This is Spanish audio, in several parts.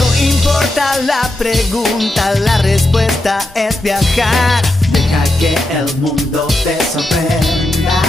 No importa la pregunta, la respuesta es viajar. Deja que el mundo te sorprenda.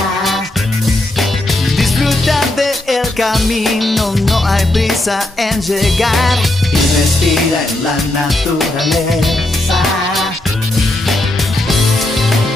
Disfruta del camino, no hay prisa en llegar. Y respira en la naturaleza.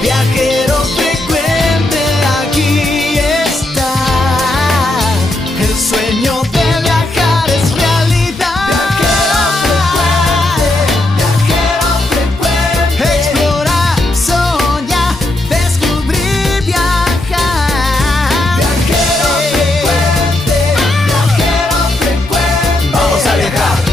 Viajero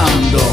Ahora,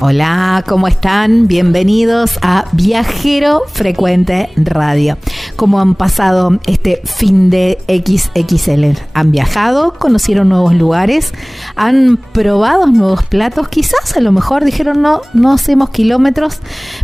Hola, ¿cómo están? Bienvenidos a Viajero Frecuente Radio. ¿Cómo han pasado este fin de XXL? ¿Han viajado? ¿Conocieron nuevos lugares? ¿Han probado nuevos platos? Quizás a lo mejor dijeron no, no hacemos kilómetros,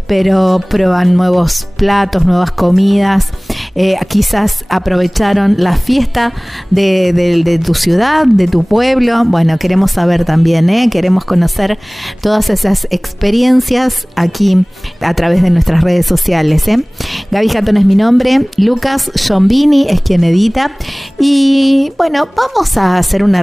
pero prueban nuevos platos, nuevas comidas. Eh, quizás aprovecharon la fiesta de, tu ciudad, de tu pueblo. Bueno, queremos saber también, ¿eh? queremos conocer todas esas experiencias aquí a través de nuestras redes sociales. ¿eh? Gaby Jatón es mi nombre, Lucas Giombini es quien edita. Y bueno, vamos a hacer una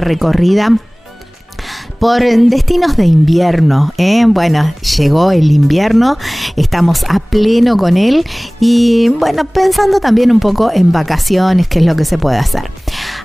recorrida por destinos de invierno. ¿eh? Bueno, llegó el invierno, estamos a pleno con él y bueno, pensando también un poco en vacaciones, qué es lo que se puede hacer.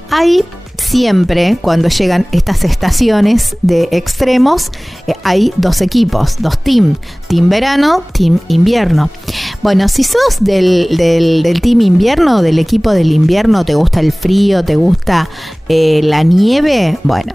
Hay siempre, cuando llegan estas estaciones de extremos, eh, hay dos equipos, dos teams, team verano, team invierno. Bueno, si sos del, del, team invierno, del equipo del invierno, te gusta el frío, te gusta eh, la nieve, bueno,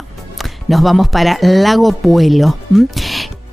nos vamos para Lago Puelo.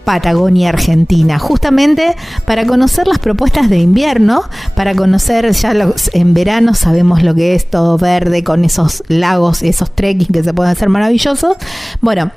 Patagonia, Argentina, justamente para conocer las propuestas de invierno, para conocer ya en verano sabemos lo que es todo verde con esos lagos, esos trekking que se pueden hacer maravillosos. Bueno,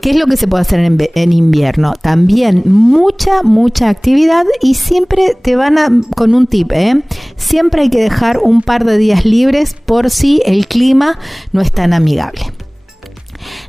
¿Qué es lo que se puede hacer en, en invierno? También mucha, mucha actividad y siempre te van a, con un tip, ¿eh? Siempre hay que dejar un par de días libres por si el clima no es tan amigable.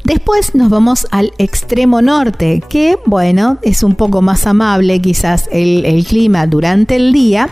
Después nos vamos al extremo norte, que bueno, es un poco más amable quizás el, clima durante el día.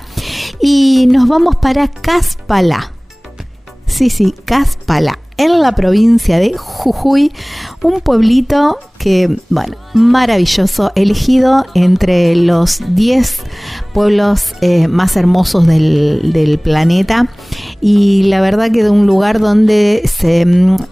Y nos vamos para Caspalá. Sí, sí, Caspalá. En la provincia de Jujuy, un pueblito que, bueno, maravilloso, elegido entre los 10 pueblos eh, más hermosos del, planeta. Y la verdad que de un lugar donde se,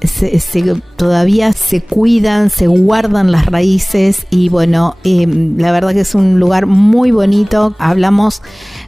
se, todavía se cuidan, se guardan las raíces y bueno, eh, la verdad que es un lugar muy bonito, hablamos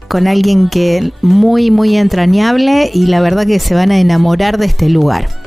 con alguien que muy muy entrañable y la verdad que se van a enamorar de este lugar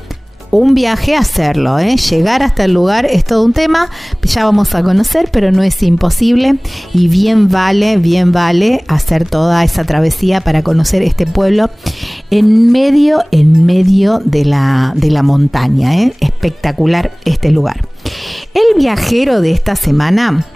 un viaje hacerlo, ¿eh? llegar hasta el lugar es todo un tema, ya vamos a conocer, pero no es imposible y bien vale, bien vale hacer toda esa travesía para conocer este pueblo en medio, en medio de la, de la montaña, ¿eh? espectacular este lugar. El viajero de esta semana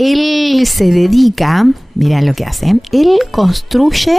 él se dedica, mira lo que hace, él construye,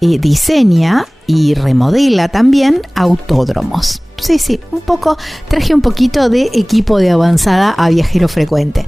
diseña y remodela también autódromos. Sí, sí, un poco, traje un poquito de equipo de avanzada a viajero frecuente.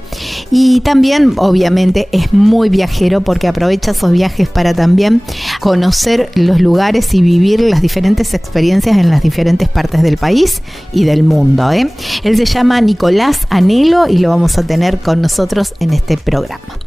Y también, obviamente, es muy viajero porque aprovecha esos viajes para también conocer los lugares y vivir las diferentes experiencias en las diferentes partes del país y del mundo. ¿eh? Él se llama Nicolás Anelo y lo vamos a tener con nosotros en este programa.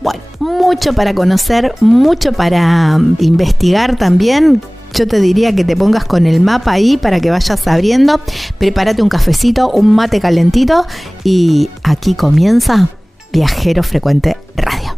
Bueno, mucho para conocer, mucho para mm, investigar también yo te diría que te pongas con el mapa ahí para que vayas abriendo. Prepárate un cafecito, un mate calentito y aquí comienza Viajero Frecuente Radio.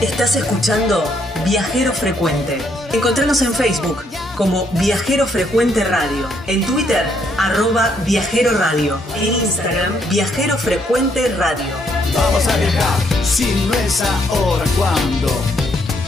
Estás escuchando Viajero Frecuente. Encontrarnos en Facebook como Viajero Frecuente Radio, en Twitter arroba Viajero Radio, en Instagram Viajero Frecuente Radio. Vamos a viajar, si no es ahora, ¿cuándo?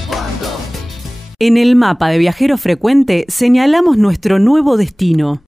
¿Cuándo? En el mapa de Viajero Frecuente señalamos nuestro nuevo destino.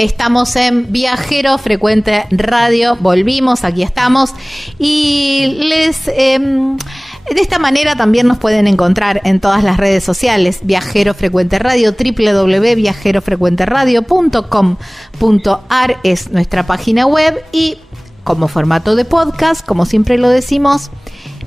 Estamos en Viajero Frecuente Radio, volvimos, aquí estamos. Y les... Em, de esta manera también nos pueden encontrar en todas las redes sociales, Viajero Frecuente Radio, www.viajerofrecuenteradio.com.ar es nuestra página web. Y como formato de podcast, como siempre lo decimos,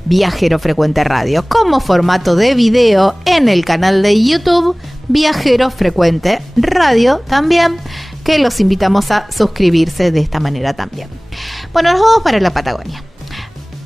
Viajero Frecuente Radio. Como formato de video en el canal de YouTube, Viajero Frecuente Radio también que los invitamos a suscribirse de esta manera también. Bueno, nos vamos para la Patagonia.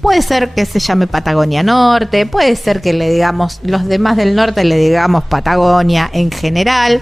Puede ser que se llame Patagonia Norte, puede ser que le digamos, los demás del norte le digamos Patagonia en general.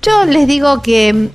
Yo les digo que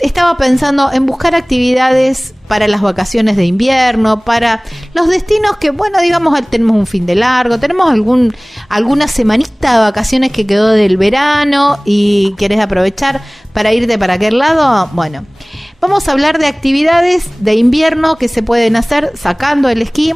estaba pensando en buscar actividades para las vacaciones de invierno, para los destinos que, bueno, digamos, tenemos un fin de largo, tenemos algún, alguna semanita de vacaciones que quedó del verano y quieres aprovechar para irte para aquel lado. Bueno, vamos a hablar de actividades de invierno que se pueden hacer sacando el esquí.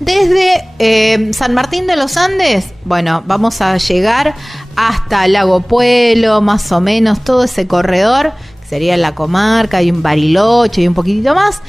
Desde eh, San Martín de los Andes, bueno, vamos a llegar hasta Lago Puelo, más o menos, todo ese corredor sería la comarca y un Bariloche y un poquitito más.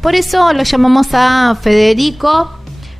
Por eso lo llamamos a Federico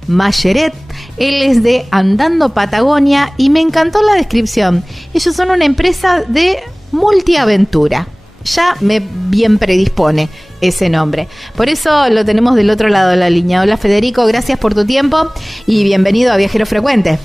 Mayeret. Él es de Andando Patagonia y me encantó la descripción. Ellos son una empresa de multiaventura. Ya me bien predispone ese nombre. Por eso lo tenemos del otro lado de la línea. Hola Federico, gracias por tu tiempo y bienvenido a Viajero Frecuente.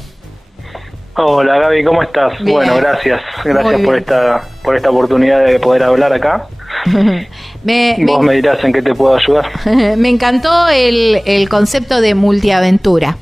Hola Gaby, ¿cómo estás? Bueno, gracias. Gracias por esta, por esta oportunidad de poder hablar acá. Vos me, dirás en qué te puedo ayudar. me encantó el, el concepto de multiaventura.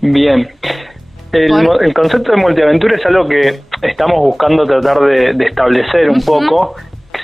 Bien. El, concepto de multiaventura es algo que estamos buscando tratar de, establecer un poco.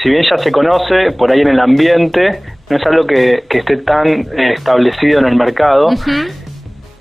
Si bien ya se conoce por ahí en el ambiente, no es algo que, esté tan eh, establecido en el mercado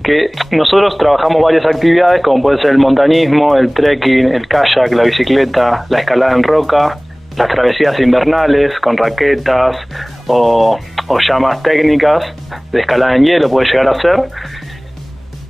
que nosotros trabajamos varias actividades como puede ser el montañismo, el trekking, el kayak, la bicicleta, la escalada en roca, las travesías invernales con raquetas o, o llamas técnicas de escalada en hielo puede llegar a ser.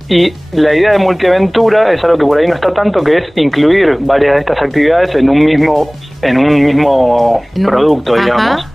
Y la idea de multiaventura es algo que por ahí no está tanto, que es incluir varias de estas actividades en un mismo, en un mismo producto, digamos.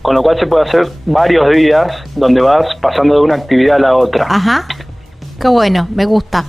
Con lo cual se puede hacer varios días donde vas pasando de una actividad a la otra. Ajá. Qué bueno, me gusta.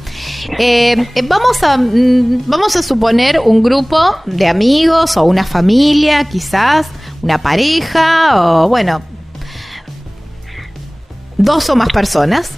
Eh, eh, vamos, a, mm, vamos a suponer un grupo de amigos o una familia, quizás, una pareja o bueno, dos o más personas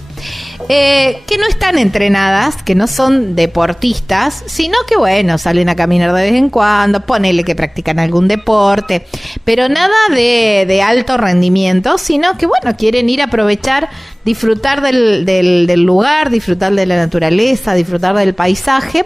eh, que no están entrenadas, que no son deportistas, sino que bueno, salen a caminar de vez en cuando, ponele que practican algún deporte, pero nada de, de alto rendimiento, sino que bueno, quieren ir a aprovechar, disfrutar del, del, del lugar, disfrutar de la naturaleza, disfrutar del paisaje.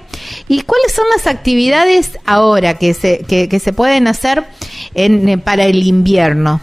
¿Y cuáles son las actividades ahora que se, que, que se pueden hacer en, para el invierno?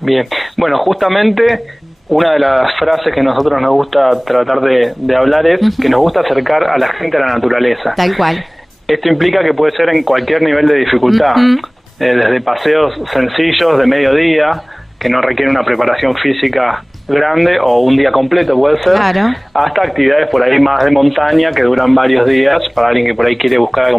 Bien, bueno, justamente una de las frases que nosotros nos gusta tratar de, de hablar es que nos gusta acercar a la gente a la naturaleza. Tal cual. Esto implica que puede ser en cualquier nivel de dificultad, eh, desde paseos sencillos de mediodía, que no requieren una preparación física grande o un día completo puede ser, Claro. hasta actividades por ahí más de montaña que duran varios días para alguien que por ahí quiere buscar algo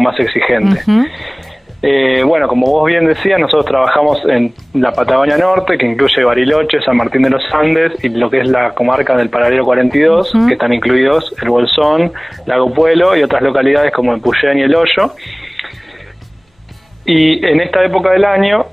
más exigente. Ujú. Eh, bueno, como vos bien decías, nosotros trabajamos en la Patagonia Norte, que incluye Bariloche, San Martín de los Andes y lo que es la comarca del Paralelo 42, que están incluidos el Bolsón, Lago Puelo y otras localidades como el Puyén y el Hoyo. Y en esta época del año,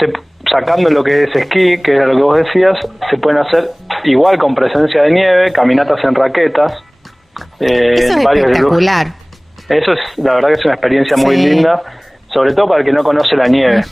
se- sacando lo que es esquí, que era lo que vos decías, se pueden hacer igual con presencia de nieve, caminatas en raquetas. eh, Eso es espectacular. eso es, la verdad que es una experiencia muy Sí. linda, sobre todo para el que no conoce la nieve.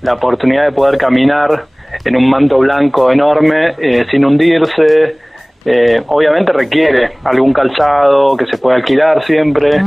La oportunidad de poder caminar en un manto blanco enorme, eh, sin hundirse. eh, obviamente requiere algún calzado que se pueda alquilar siempre,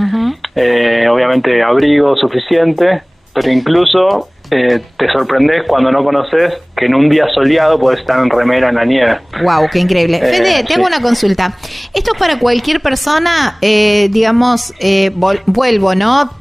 eh, obviamente abrigo suficiente, pero incluso eh, te sorprendes cuando no conoces que en un día soleado puedes estar en remera en la nieve. Wow, qué increíble. Fede, te hago sí. una consulta. Esto es para cualquier persona, eh, digamos, eh, vuelvo, ¿no?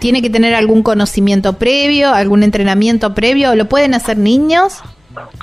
¿Tiene que tener algún conocimiento previo, algún entrenamiento previo? ¿Lo pueden hacer niños?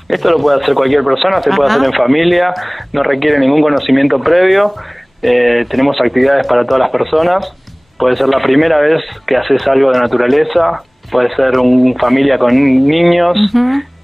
Esto lo puede hacer cualquier persona, se puede hacer en familia, no requiere ningún conocimiento previo. Eh, tenemos actividades para todas las personas. Puede ser la primera vez que haces algo de naturaleza, puede ser una familia con niños,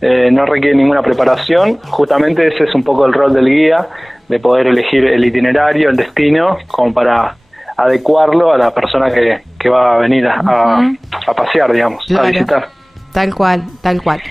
eh, no requiere ninguna preparación. Justamente ese es un poco el rol del guía, de poder elegir el itinerario, el destino, como para adecuarlo a la persona que, que va a venir a, a- a pasear, digamos, Claro. a visitar. Tal cual, tal cual.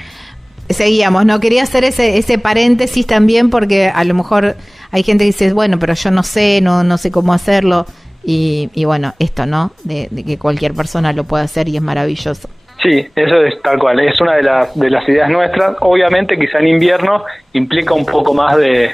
Seguíamos, ¿no? Quería hacer ese, ese paréntesis también porque a lo mejor hay gente que dice, bueno, pero yo no sé, no, no sé cómo hacerlo. Y, y bueno, esto, ¿no? De, de que cualquier persona lo pueda hacer y es maravilloso. Sí, eso es tal cual, es una de las, de las ideas nuestras. Obviamente quizá en invierno implica un poco más de,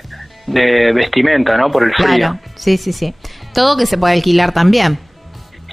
de vestimenta, ¿no? Por el frío. Claro, sí, sí, sí. Todo que se puede alquilar también.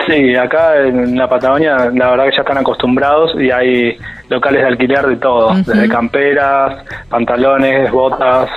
Sí, acá en la Patagonia la verdad que ya están acostumbrados y hay locales de alquiler de todo, desde camperas, pantalones, botas,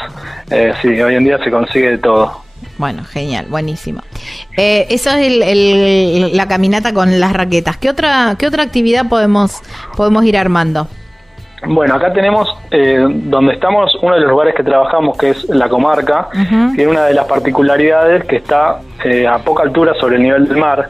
eh, sí, hoy en día se consigue de todo. Bueno, genial, buenísimo. Eh, eso es el- el- la caminata con las raquetas. ¿Qué otra, qué otra actividad podemos, podemos ir armando? Bueno, acá tenemos eh, donde estamos, uno de los lugares que trabajamos, que es la comarca, tiene una de las particularidades que está eh, a poca altura sobre el nivel del mar.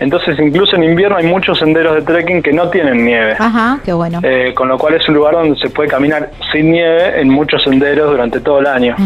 Entonces, incluso en invierno hay muchos senderos de trekking que no tienen nieve. Ajá, qué bueno. Eh, con lo cual es un lugar donde se puede caminar sin nieve en muchos senderos durante todo el año.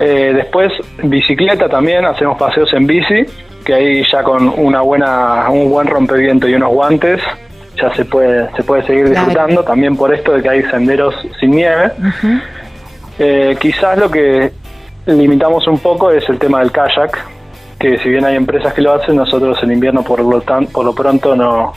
Eh, después, bicicleta también, hacemos paseos en bici, que ahí ya con una buena, un buen rompeviento y unos guantes ya se puede, se puede seguir Claro. disfrutando, también por esto de que hay senderos sin nieve. Eh, quizás lo que limitamos un poco es el tema del kayak, que si bien hay empresas que lo hacen, nosotros en invierno por lo, tan, por lo pronto no,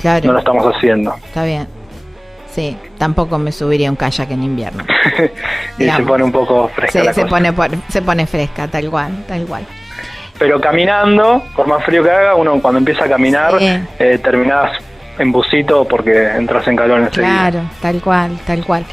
Claro. no lo estamos haciendo. Está bien. Sí, tampoco me subiría un kayak en invierno. y Digamos. se pone un poco fresca Sí, la se cosa. pone, se pone fresca, tal cual, tal cual. Pero caminando, por más frío que haga, uno cuando empieza a caminar, Sí. eh, terminás en busito porque entras en calor enseguida. Claro, tal cual, tal cual.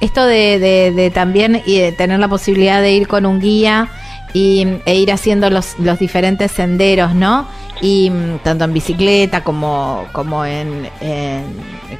Esto de, de, de también y de tener la posibilidad de ir con un guía y, e ir haciendo los, los diferentes senderos, ¿no? Y mm, tanto en bicicleta como, como en, en-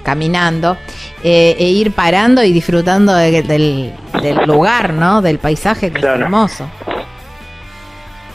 caminando, eh, e ir parando y disfrutando de- del, del lugar, ¿no? Del paisaje que Claro. es hermoso.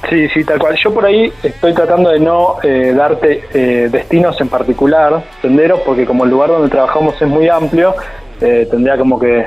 Sí, sí, tal cual. Yo por ahí estoy tratando de no eh, darte eh, destinos en particular, senderos, porque como el lugar donde trabajamos es muy amplio, eh, tendría como que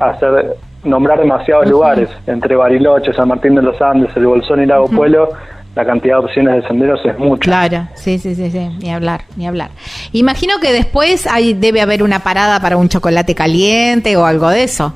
hacer nombrar demasiados lugares, entre Bariloche, San Martín de los Andes, el Bolsón y Lago Pueblo, la cantidad de opciones de senderos es mucha. Claro, sí, sí, sí, sí, ni hablar, ni hablar. Imagino que después hay, debe haber una parada para un chocolate caliente o algo de eso.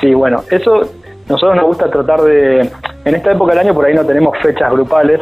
Sí, bueno, eso nosotros nos gusta tratar de, en esta época del año por ahí no tenemos fechas grupales,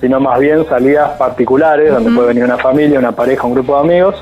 sino más bien salidas particulares, donde puede venir una familia, una pareja, un grupo de amigos,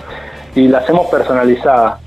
y la hacemos personalizada.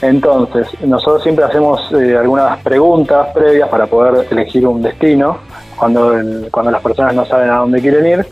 Entonces, nosotros siempre hacemos eh, algunas preguntas previas para poder elegir un destino cuando, cuando las personas no saben a dónde quieren ir.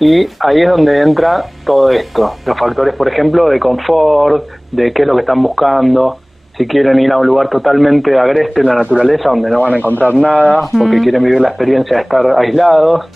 Y ahí es donde entra todo esto, los factores, por ejemplo, de confort, de qué es lo que están buscando, si quieren ir a un lugar totalmente agreste en la naturaleza donde no van a encontrar nada, porque quieren vivir la experiencia de estar aislados,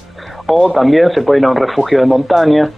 o también se pueden ir a un refugio de montaña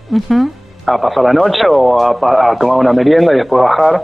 a pasar la noche o a, tomar una merienda y después bajar,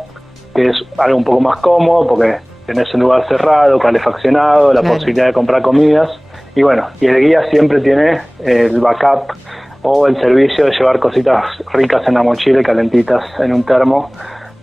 que es algo un poco más cómodo porque tenés un lugar cerrado, calefaccionado, la posibilidad de comprar comidas. Y bueno, y el guía siempre tiene el backup o el servicio de llevar cositas ricas en la mochila y calentitas en un termo,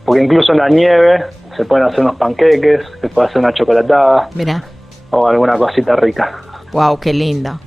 porque incluso en la nieve se pueden hacer unos panqueques, se puede hacer una chocolatada Mira. o alguna cosita rica. Wow, qué lindo.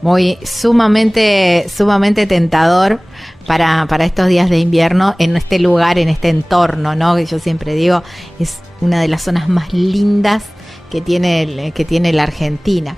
Muy sumamente, sumamente tentador para, para estos días de invierno en este lugar, en este entorno, ¿no? Que yo siempre digo, es una de las zonas más lindas que tiene, que tiene la Argentina.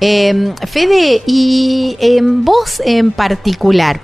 Em, Fede, y en vos en particular,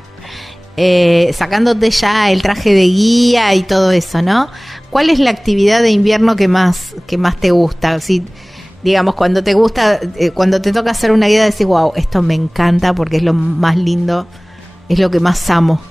eh, sacándote ya el traje de guía y todo eso, ¿no? ¿Cuál es la actividad de invierno que más, que más te gusta? Si, digamos, cuando te gusta, eh, cuando te toca hacer una guía, decís, wow, esto me encanta porque es lo más lindo, es lo que más amo.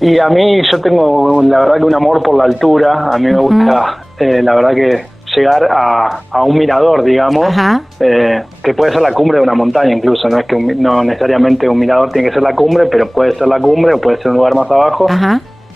Y a mí yo tengo la verdad que un amor por la altura, a mí me gusta, eh, la verdad que llegar a, un mirador, digamos, eh, que puede ser la cumbre de una montaña incluso, no es que no necesariamente un mirador tiene que ser la cumbre, pero puede ser la cumbre o puede ser un lugar más abajo.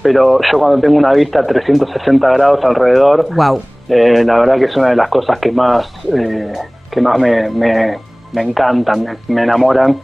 Pero yo cuando tengo una vista a 360 grados alrededor, wow. Eh, la verdad que es una de las cosas que más, eh, que más me, me, encantan, me, enamoran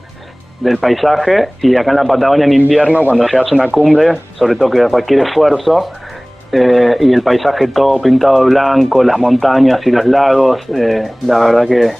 del paisaje y acá en la Patagonia en invierno cuando llegas a una cumbre, sobre todo que requiere esfuerzo, eh, y el paisaje todo pintado de blanco, las montañas y los lagos, eh, la verdad que,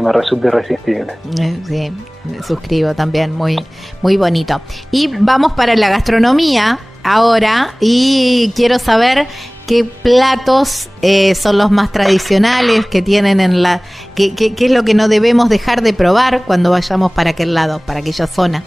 me resulta irresistible. Eh, sí, me suscribo también, muy, muy bonito. Y vamos para la gastronomía ahora y quiero saber qué platos son los más tradicionales que tienen en la... Qué es lo que no debemos dejar de probar cuando vayamos para aquel lado, para aquella zona.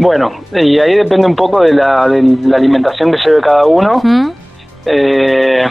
Bueno, y ahí depende un poco de la, alimentación que lleve cada uno. Eh,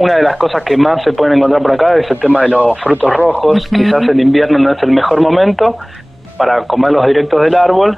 una de las cosas que más se pueden encontrar por acá es el tema de los frutos rojos. Quizás el invierno no es el mejor momento para comerlos directos del árbol,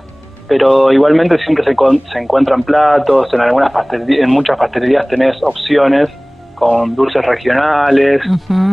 pero igualmente siempre se, se encuentran platos, en algunas en muchas pastelerías tenés opciones con dulces regionales,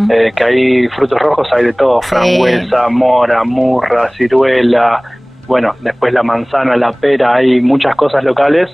eh, que hay frutos rojos, hay de todo, frambuesa, mora, murra, ciruela, bueno, después la manzana, la pera, hay muchas cosas locales,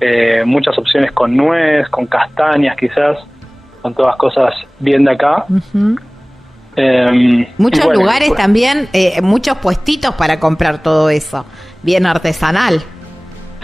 eh, muchas opciones con nuez, con castañas quizás, son todas cosas bien de acá. Em, muchos lugares también, eh, muchos puestitos para comprar todo eso, bien artesanal.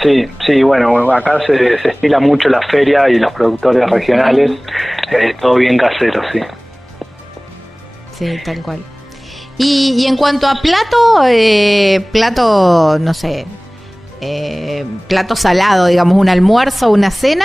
Sí, sí, bueno, acá se, se estila mucho la feria y los productores regionales, eh, todo bien casero, sí. Sí, tal cual. Y, en cuanto a plato, eh, plato, no sé, eh, plato salado, digamos, un almuerzo, una cena.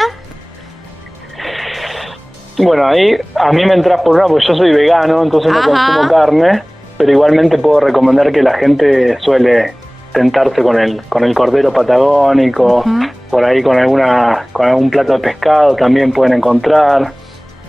Bueno, ahí a mí me entras por una, porque yo soy vegano, entonces no consumo carne, pero igualmente puedo recomendar que la gente suele tentarse con el con el cordero patagónico, por ahí con alguna con algún plato de pescado también pueden encontrar.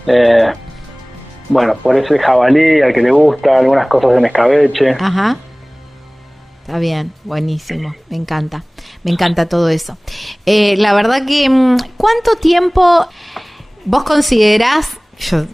Eh, bueno, por ese jabalí al que le gusta, algunas cosas en escabeche. Ajá. Está bien, buenísimo, me encanta, me encanta todo eso. Eh, la verdad que, mm, ¿cuánto tiempo vos considerás, yo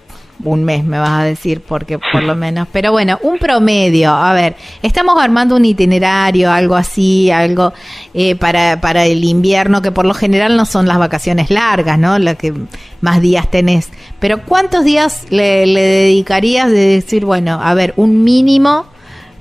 un mes me vas a decir, porque por lo menos, pero bueno, un promedio, a ver, estamos armando un itinerario, algo así, algo eh, para, para el invierno, que por lo general no son las vacaciones largas, ¿no? La que más días tenés, pero ¿cuántos días le, dedicarías de decir, bueno, a ver, un mínimo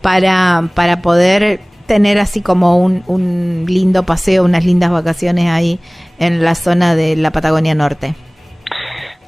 para, para poder tener así como un, un lindo paseo, unas lindas vacaciones ahí en la zona de la Patagonia Norte?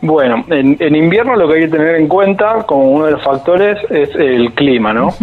Bueno, en, invierno lo que hay que tener en cuenta como uno de los factores es el clima, ¿no?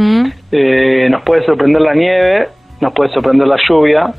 Eh, nos puede sorprender la nieve, nos puede sorprender la lluvia,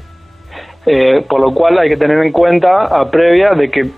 eh, por lo cual hay que tener en cuenta a previa de que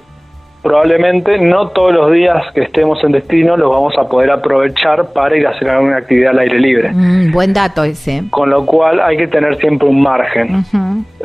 probablemente no todos los días que estemos en destino los vamos a poder aprovechar para ir a hacer alguna actividad al aire libre. Mm, buen dato ese. Con lo cual hay que tener siempre un margen.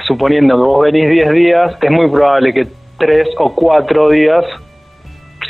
Suponiendo que vos venís 10 días, es muy probable que 3 o 4 días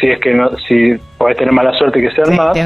si es que no, si podés tener mala suerte que sean más.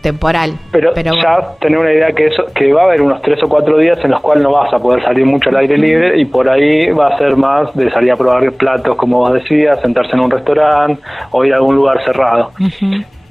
temporal. Pero, ya tener una idea que eso que va a haber unos tres o cuatro días en los cuales no vas a poder salir mucho al aire libre y por ahí va a ser más de salir a probar platos, como vos decías, sentarse en un restaurante o ir a algún lugar cerrado.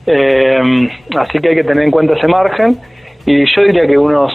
Eh, así que hay que tener en cuenta ese margen y yo diría que unos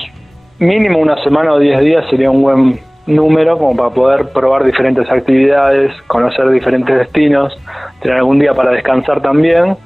mínimo una semana o diez días sería un buen número como para poder probar diferentes actividades, conocer diferentes destinos, tener algún día para descansar también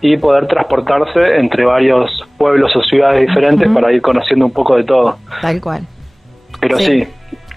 y poder transportarse entre varios pueblos o ciudades diferentes para ir conociendo un poco de todo. Tal cual. Pero sí,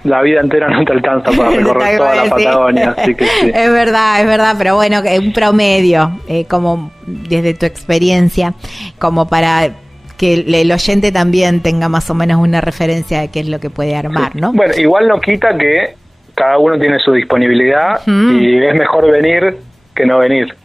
la vida entera no te alcanza para recorrer toda la Patagonia, así que sí. Es verdad, es verdad, pero bueno, un promedio, eh, como desde tu experiencia, como para que el oyente también tenga más o menos una referencia de qué es lo que puede armar, ¿no? Bueno, igual no quita que cada uno tiene su disponibilidad y es mejor venir que no venir.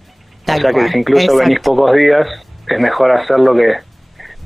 o sea que si incluso venís pocos días, es mejor hacerlo que,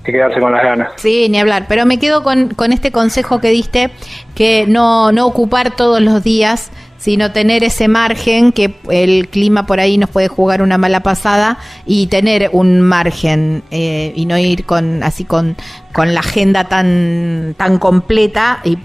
que quedarse con las ganas. Sí, ni hablar. Pero me quedo con, con este consejo que diste, que no, no ocupar todos los días, sino tener ese margen que el clima por ahí nos puede jugar una mala pasada y tener un margen eh, y no ir con así con, con la agenda tan tan completa y,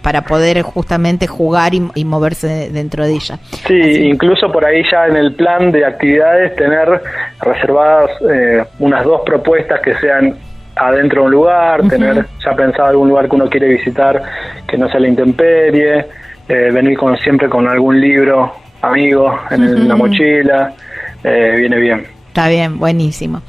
para poder justamente jugar y, moverse dentro de ella. Sí, incluso por ahí ya en el plan de actividades tener reservadas eh, unas dos propuestas que sean adentro de un lugar, tener ya pensado algún lugar que uno quiere visitar que no sea la intemperie, eh, venir con, siempre con algún libro amigo en, la mochila, eh, viene bien. Está bien, buenísimo.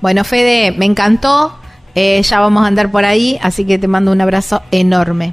Bueno, Fede, me encantó, eh, ya vamos a andar por ahí, así que te mando un abrazo enorme.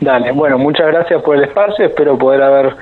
Dale, bueno, muchas gracias por el espacio, espero poder haber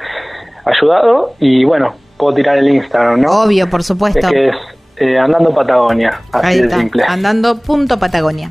ayudado y bueno, puedo tirar el Instagram, ¿no? Obvio, por supuesto. que es Andando Patagonia, así de simple. Andando punto Patagonia.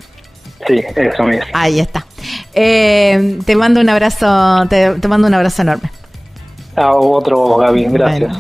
Sí, eso mismo. Ahí está. Eh, te mando un abrazo, te, mando un abrazo enorme. Ah, otro, Gaby, gracias.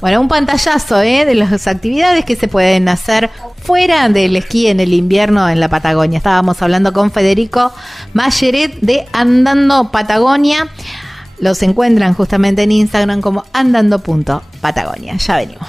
Bueno, un pantallazo ¿eh? de las actividades que se pueden hacer fuera del esquí en el invierno en la Patagonia. Estábamos hablando con Federico Mayeret de Andando Patagonia. Los encuentran justamente en Instagram como andando.patagonia. Ya venimos.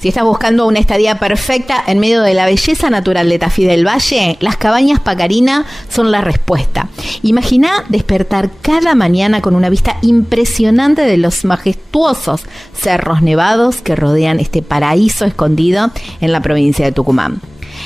Si estás buscando una estadía perfecta en medio de la belleza natural de Tafí del Valle, las cabañas Pacarina son la respuesta. Imagina despertar cada mañana con una vista impresionante de los majestuosos cerros nevados que rodean este paraíso escondido en la provincia de Tucumán.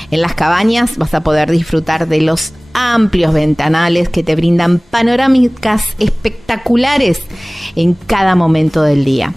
En las cabañas vas a poder disfrutar de los amplios ventanales que te brindan panorámicas espectaculares en cada momento del día.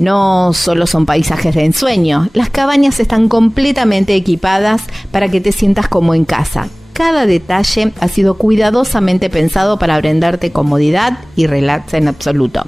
No solo son paisajes de ensueño, las cabañas están completamente equipadas para que te sientas como en casa, cada detalle ha sido cuidadosamente pensado para brindarte comodidad y relax en absoluto.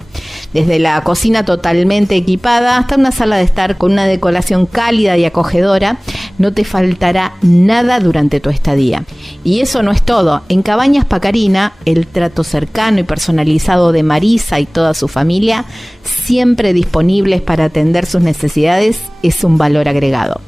Desde la cocina totalmente equipada hasta una sala de estar con una decoración cálida y acogedora, no te faltará nada durante tu estadía. Y eso no es todo. En Cabañas Pacarina, el trato cercano y personalizado de Marisa y toda su familia, siempre disponibles para atender sus necesidades, es un valor agregado.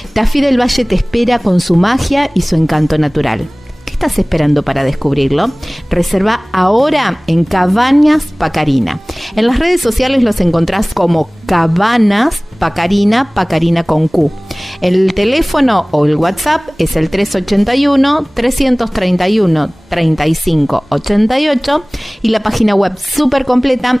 Tafí del Valle te espera con su magia y su encanto natural. ¿Qué estás esperando para descubrirlo? Reserva ahora en Cabañas Pacarina. En las redes sociales los encontrás como Cabanas Pacarina, Pacarina con Q. El teléfono o el WhatsApp es el 381-331-3588 y la página web súper completa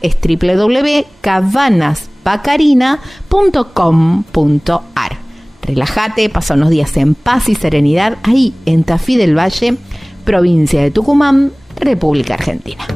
es www.cabanaspacarina.com.ar. Relájate, pasa unos días en paz y serenidad ahí en Tafí del Valle, provincia de Tucumán, República Argentina.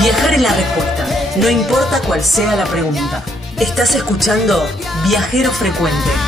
Viajar es la respuesta, no importa cuál sea la pregunta. Estás escuchando Viajero Frecuente.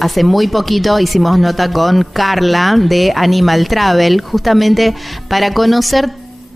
Hace muy poquito hicimos nota con Carla de Animal Travel, justamente para conocer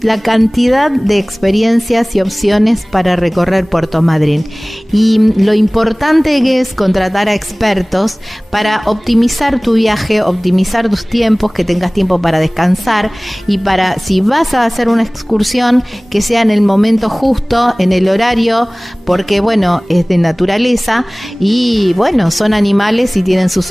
la cantidad de experiencias y opciones para recorrer Puerto Madryn y lo importante es contratar a expertos para optimizar tu viaje, optimizar tus tiempos, que tengas tiempo para descansar y para si vas a hacer una excursión que sea en el momento justo, en el horario, porque bueno, es de naturaleza y bueno, son animales y tienen sus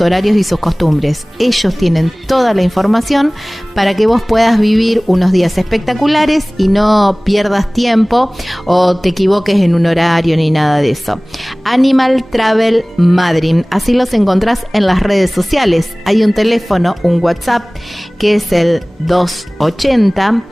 horarios y sus costumbres. Ellos tienen toda la información para que vos puedas vivir unos días espectaculares y no pierdas tiempo o te equivoques en un horario ni nada de eso. Animal Travel Madrid, así los encontrás en las redes sociales. Hay un teléfono, un WhatsApp que es el 280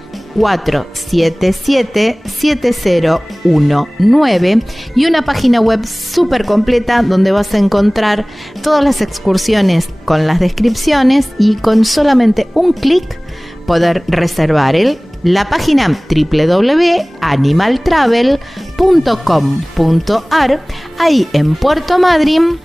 477-7019 y una página web súper completa donde vas a encontrar todas las excursiones con las descripciones y con solamente un clic poder reservar el la página www.animaltravel.com.ar, ahí en Puerto Madryn,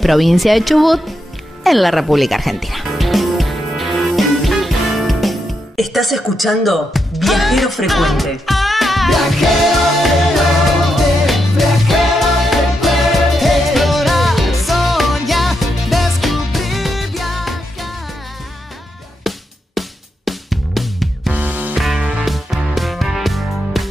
provincia de Chubut, en la República Argentina. Estás escuchando Viajero Frecuente.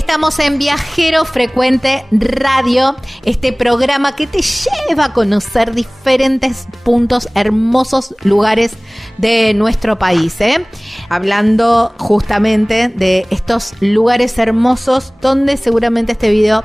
Estamos en Viajero Frecuente Radio, este programa que te lleva a conocer diferentes puntos, hermosos lugares de nuestro país. ¿eh? Hablando justamente de estos lugares hermosos donde seguramente este video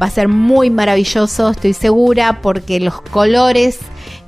va a ser muy maravilloso, estoy segura, porque los colores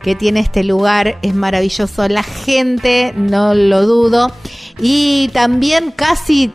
que tiene este lugar es maravilloso, la gente, no lo dudo, y también casi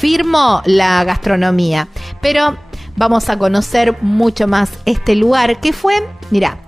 firmo la gastronomía. Pero vamos a conocer mucho más este lugar que fue, mira,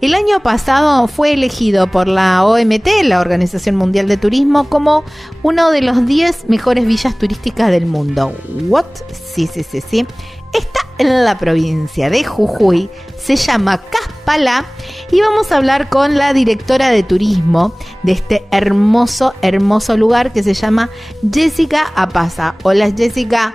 el año pasado fue elegido por la OMT, la Organización Mundial de Turismo, como uno de los 10 mejores villas turísticas del mundo. ¿What? Sí, sí, sí, sí. Está en la provincia de Jujuy, se llama Caspala y vamos a hablar con la directora de turismo de este hermoso, hermoso lugar que se llama Jessica Apaza. Hola Jessica,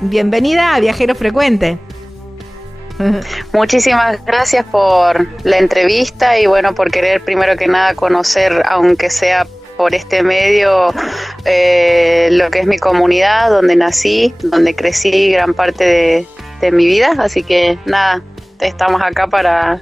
bienvenida a Viajero Frecuente. Muchísimas gracias por la entrevista y bueno, por querer primero que nada conocer, aunque sea por este medio, eh, lo que es mi comunidad, donde nací, donde crecí gran parte de, mi vida. Así que nada, estamos acá para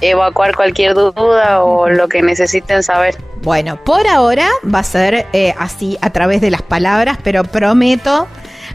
evacuar cualquier duda o lo que necesiten saber. Bueno, por ahora va a ser eh, así a través de las palabras, pero prometo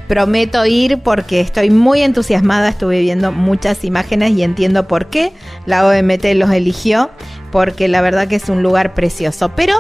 prometo ir porque estoy muy entusiasmada, estuve viendo muchas imágenes y entiendo por qué la OMT los eligió, porque la verdad que es un lugar precioso. Pero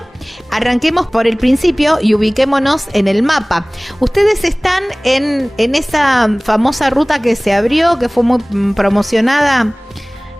arranquemos por el principio y ubiquémonos en el mapa. Ustedes están en, en esa famosa ruta que se abrió, que fue muy promocionada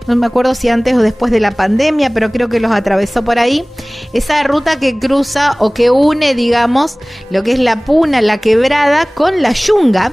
no me acuerdo si antes o después de la pandemia, pero creo que los atravesó por ahí. Esa ruta que cruza o que une, digamos, lo que es la puna, la quebrada, con la yunga.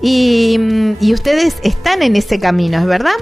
Y, mm, y ustedes están en ese camino, ¿es verdad?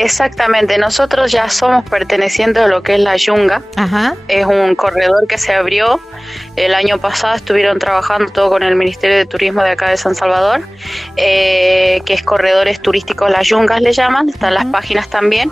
Exactamente, nosotros ya somos pertenecientes a lo que es la Yunga. Es un corredor que se abrió. El año pasado estuvieron trabajando todo con el Ministerio de Turismo de acá de San Salvador, eh, que es corredores turísticos, las Yungas le llaman, están las páginas también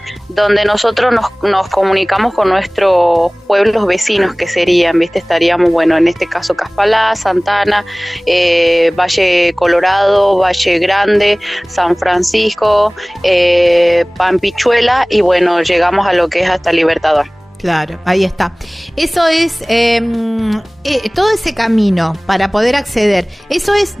donde nosotros nos, nos, comunicamos con nuestros pueblos vecinos que serían, ¿viste? Estaríamos, bueno, en este caso Caspalá, Santana, eh, Valle Colorado, Valle Grande, San Francisco, eh, Pampichuela y bueno, llegamos a lo que es hasta Libertador. Claro, ahí está. Eso es em, eh, todo ese camino para poder acceder. Eso es,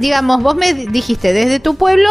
digamos, vos me dijiste desde tu pueblo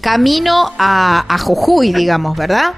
camino a, a Jujuy, digamos, ¿verdad?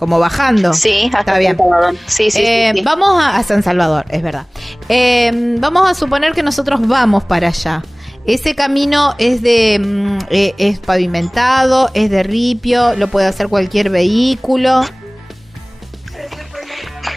Como bajando. Sí, está bien. Sí, sí, eh, Vamos a, San Salvador, es verdad. Eh, vamos a suponer que nosotros vamos para allá. Ese camino es de mm, eh, es pavimentado, es de ripio, lo puede hacer cualquier vehículo.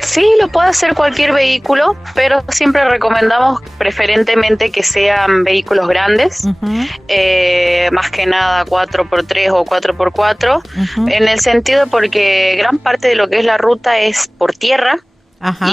Sí, lo puede hacer cualquier vehículo, pero siempre recomendamos preferentemente que sean vehículos grandes, eh, más que nada 4x3 o 4x4, en el sentido porque gran parte de lo que es la ruta es por tierra.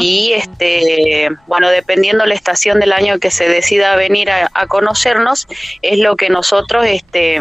Y este, bueno, dependiendo la estación del año que se decida venir a, a conocernos, es lo que nosotros este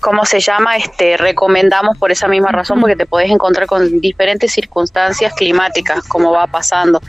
¿cómo se llama? Este, recomendamos por esa misma razón, porque te puedes encontrar con diferentes circunstancias climáticas, como va pasando.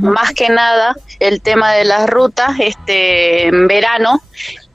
Más que nada, el tema de las rutas, este, en verano,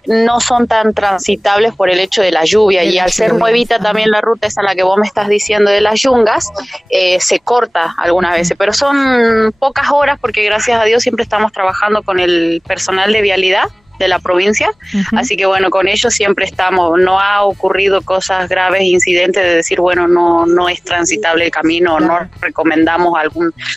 no son tan transitables por el hecho de la lluvia. Y al ser nuevita también la ruta esa en la que vos me estás diciendo de las yungas eh, se corta algunas veces. Pero son pocas horas porque gracias a Dios siempre estamos trabajando con el personal de vialidad de la provincia. Así que bueno, con ellos siempre estamos. No ha ocurrido cosas graves, incidentes de decir, bueno, no, no es transitable el camino, no recomendamos algún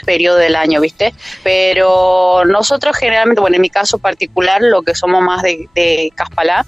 periodo del año, ¿viste? Pero nosotros generalmente, bueno, en mi caso particular, lo que somos más de, de Caspalá,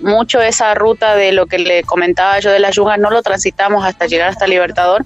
mucho esa ruta de lo que le comentaba yo de las yungas no lo transitamos hasta llegar hasta Libertador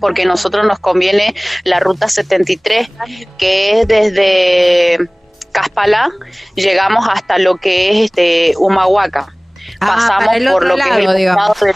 porque nosotros nos conviene la ruta 73 que es desde Caspalá, llegamos hasta lo que es este Humahuaca. Ah, Pasamos por lo que es el digamos. de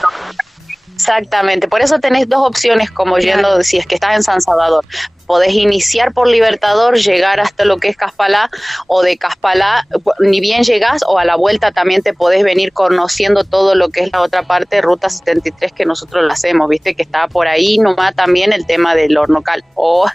Exactamente, por eso tenés dos opciones como yendo, si es que estás en San Salvador. Podés iniciar por Libertador, llegar hasta lo que es Caspalá, o de Caspalá, ni bien llegás, o a la vuelta también te podés venir conociendo todo lo que es la otra parte, Ruta 73, que nosotros la hacemos, viste, que está por ahí nomás también el tema del hornocal. O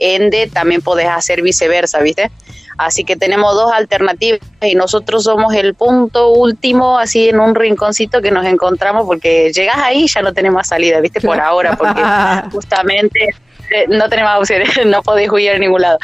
Ende también podés hacer viceversa, viste. Así que tenemos dos alternativas y nosotros somos el punto último, así en un rinconcito que nos encontramos, porque llegas ahí y ya no tenemos salida, ¿viste? Por ahora, porque justamente eh, no tenemos opciones, no podéis huir a ningún lado.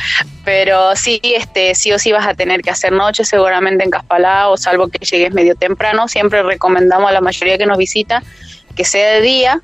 Pero sí, este, sí o sí vas a tener que hacer noche seguramente en Caspalá, o salvo que llegues medio temprano. Siempre recomendamos a la mayoría que nos visita que sea de día,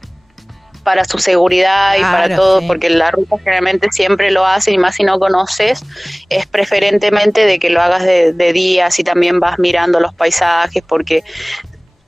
para su seguridad y para todo, porque la ruta generalmente siempre lo hacen y más si no conoces, es preferentemente de que lo hagas de, de día, si también vas mirando los paisajes, porque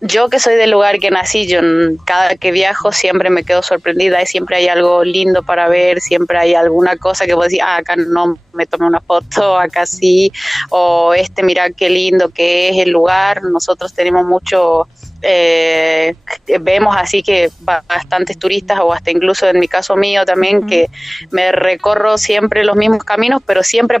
yo que soy del lugar que nací, yo cada que viajo siempre me quedo sorprendida y siempre hay algo lindo para ver, siempre hay alguna cosa que vos decís, ah, acá no me tomé una foto, acá sí, o este, mira qué lindo que es el lugar. Nosotros tenemos mucho eh, vemos así que bastantes turistas o hasta incluso en mi caso mío también que me recorro siempre los mismos caminos, pero siempre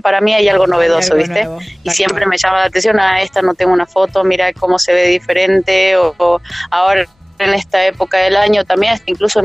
para mí hay algo novedoso, ¿viste? y siempre me llama la atención, ah, esta no tengo una foto, mira cómo se ve diferente o, ahora en esta época del año también, incluso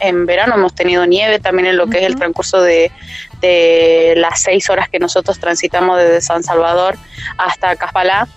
en, verano hemos tenido nieve también en lo que es el transcurso de, de las seis horas que nosotros transitamos desde San Salvador hasta Caspalá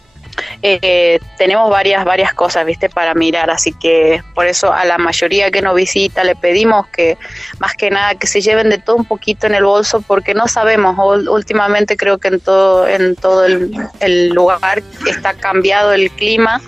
eh, tenemos varias, varias cosas, viste, para mirar, así que por eso a la mayoría que nos visita le pedimos que más que nada que se lleven de todo un poquito en el bolso porque no sabemos, últimamente creo que en todo, en todo el, lugar está cambiado el clima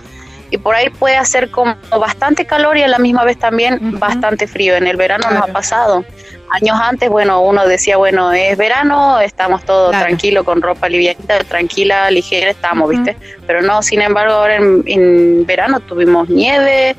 y por ahí puede hacer como bastante calor y a la misma vez también bastante frío. En el verano nos ha pasado años antes, bueno, uno decía, bueno, es verano, estamos todos tranquilos, con ropa livianita, tranquila, ligera, estamos, ¿viste? Pero no, sin embargo, ahora en, verano tuvimos nieve,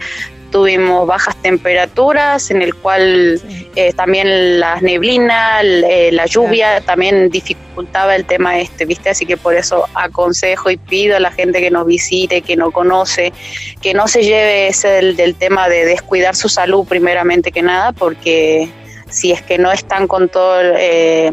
tuvimos bajas temperaturas, en el cual eh, también las neblinas, eh, la lluvia también dificultaba el tema este, ¿viste? Así que por eso aconsejo y pido a la gente que nos visite, que no conoce, que no se lleve ese del tema de descuidar su salud primeramente que nada, porque si es que no están con todo eh,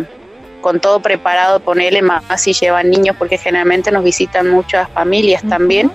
con todo preparado, ponerle más si llevan niños, porque generalmente nos visitan muchas familias también.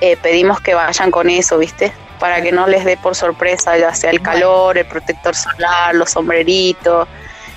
Eh, pedimos que vayan con eso, ¿viste? Para que no les dé por sorpresa, ya sea el calor, el protector solar, los sombreritos.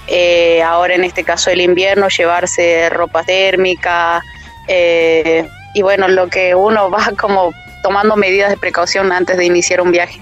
Eh, ahora en este caso el invierno, llevarse ropa térmica. y bueno, lo que uno va como tomando medidas de precaución antes de iniciar un viaje.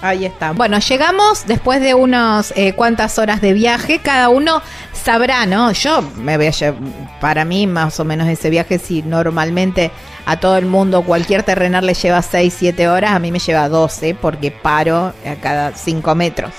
ahí está. Bueno, llegamos después de unas eh, cuantas horas de viaje, cada uno sabrá, ¿no? Yo me voy a para mí más o menos ese viaje si normalmente a todo el mundo, cualquier terrenal le lleva 6, 7 horas, a mí me lleva 12 porque paro a cada 5 metros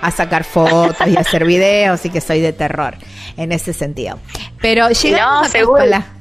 a sacar fotos y hacer videos y que soy de terror en ese sentido. Pero llegamos a Caspalá.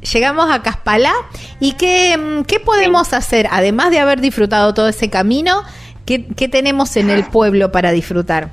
Llegamos a Caspalá y qué, mm, qué podemos hacer, además de haber disfrutado todo ese camino, ¿qué, qué tenemos en el pueblo para disfrutar?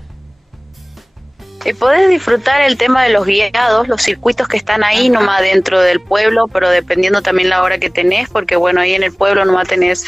Y podés disfrutar el tema de los guiados, los circuitos que están ahí nomás dentro del pueblo, pero dependiendo también la hora que tenés, porque bueno, ahí en el pueblo nomás tenés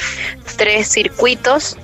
tres circuitos,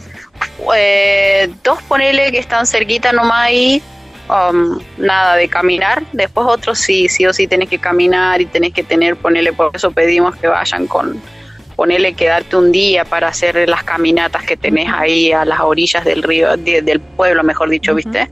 eh, dos ponele que están cerquita nomás ahí, um, nada de caminar, después otros sí, sí o sí tenés que caminar y tenés que tener, ponele, por eso pedimos que vayan con, ponele quedarte un día para hacer las caminatas que tenés ahí a las orillas del río, del pueblo, mejor dicho, ¿viste?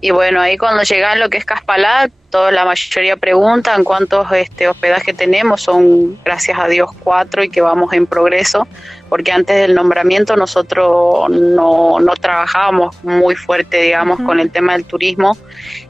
Y bueno, ahí cuando llegan lo que es Caspalá, toda la mayoría preguntan cuántos este, hospedaje tenemos, son gracias a Dios cuatro y que vamos en progreso, porque antes del nombramiento nosotros no, no trabajábamos muy fuerte, digamos, con el tema del turismo.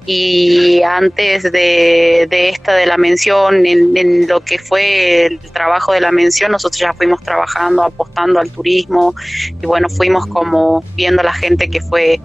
Y antes de, de esta de la mención, en, en, lo que fue el trabajo de la mención, nosotros ya fuimos trabajando, apostando al turismo. Y bueno, fuimos como viendo a la gente que fue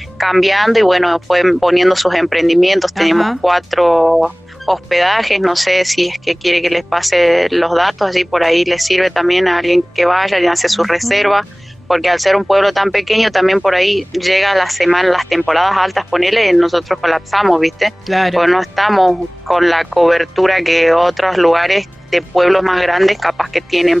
cambiando y bueno, fue poniendo sus emprendimientos. Teníamos cuatro hospedajes, no sé si es que quiere que les pase los datos, así por ahí les sirve también a alguien que vaya y hace su reserva, porque al ser un pueblo tan pequeño también por ahí llega la semana, las temporadas altas, ponele, nosotros colapsamos, ¿viste? Claro. Pues no estamos con la cobertura que otros lugares de pueblos más grandes capaz que tienen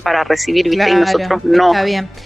para recibir, ¿viste? y nosotros no.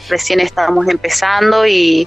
Recién estamos empezando y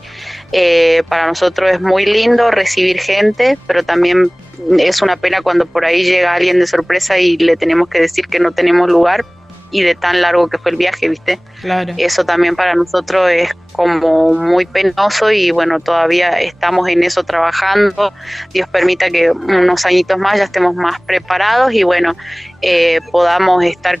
eh, para nosotros es muy lindo recibir gente, pero también es una pena cuando por ahí llega alguien de sorpresa y le tenemos que decir que no tenemos lugar y de tan largo que fue el viaje, ¿viste? Claro. Eso también para nosotros es como muy penoso y bueno, todavía estamos en eso trabajando. Dios permita que unos añitos más ya estemos más preparados y bueno, eh, podamos estar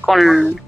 con,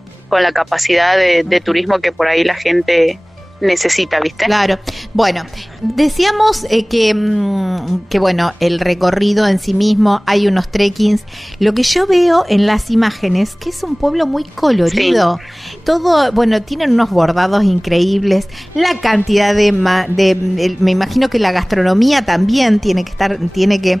con la capacidad de, de turismo que por ahí la gente necesita, ¿viste? Claro. Bueno, decíamos eh, que, mm, que, bueno, el recorrido en sí mismo, hay unos trekkings. Lo que yo veo en las imágenes, que es un pueblo muy colorido. Todo, bueno, tienen unos bordados increíbles. La cantidad de, de, me imagino que la gastronomía también tiene que estar, tiene que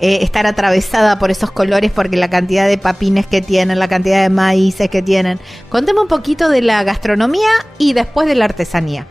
eh, estar atravesada por esos colores porque la cantidad de papines que tienen, la cantidad de maíces que tienen. Conteme un poquito de la gastronomía y después de la artesanía.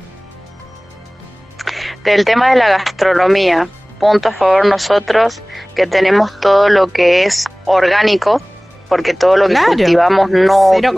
Del tema de la gastronomía, punto a favor nosotros que tenemos todo lo que es orgánico, porque todo lo que cultivamos no Cero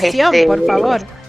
este, por favor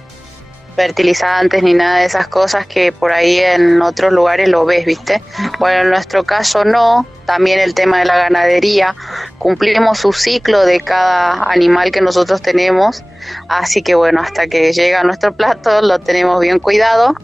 fertilizantes ni nada de esas cosas que por ahí en otros lugares lo ves, ¿viste? Bueno, en nuestro caso no, también el tema de la ganadería, cumplimos su ciclo de cada animal que nosotros tenemos, así que bueno, hasta que llega nuestro plato lo tenemos bien cuidado,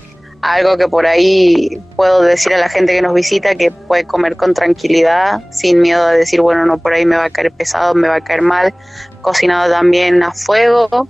algo que por ahí puedo decir a la gente que nos visita que puede comer con tranquilidad, sin miedo a decir, bueno, no, por ahí me va a caer pesado, me va a caer mal, cocinado también a fuego,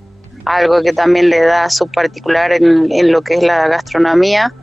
algo que también le da su particular en, lo que es la gastronomía.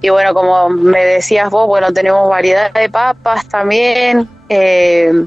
Y bueno, como me decías vos, bueno, tenemos variedad de papas también. Eh,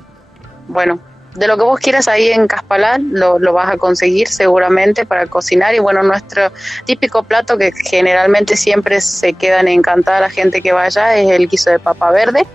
bueno, de lo que vos quieras ahí en Caspalán lo, lo, vas a conseguir seguramente para cocinar y bueno nuestro típico plato que generalmente siempre se quedan encantada la gente que vaya es el guiso de papa verde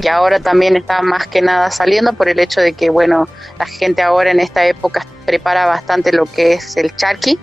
que ahora también está más que nada saliendo por el hecho de que bueno la gente ahora en esta época prepara bastante lo que es el charqui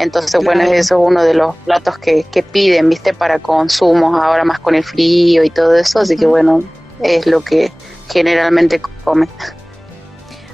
entonces, bueno, eso es uno de los platos que, que piden, ¿viste? Para consumos ahora más con el frío y todo eso. Así que, bueno, es lo que generalmente comen.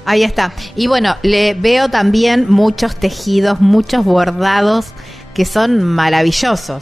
Ahí está. Y bueno, le veo también muchos tejidos, muchos bordados que son maravillosos.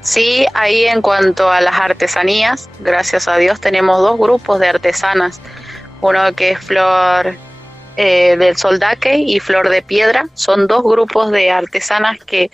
Sí, ahí en cuanto a las artesanías, gracias a Dios tenemos dos grupos de artesanas. Uno que es Flor eh, del Soldaque y Flor de Piedra. Son dos grupos de artesanas que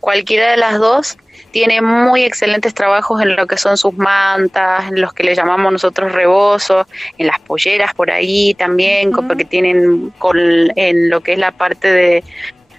cualquiera de las dos tiene muy excelentes trabajos en lo que son sus mantas, en los que le llamamos nosotros rebozos, en las polleras por ahí también, porque tienen con, en lo que es la parte de,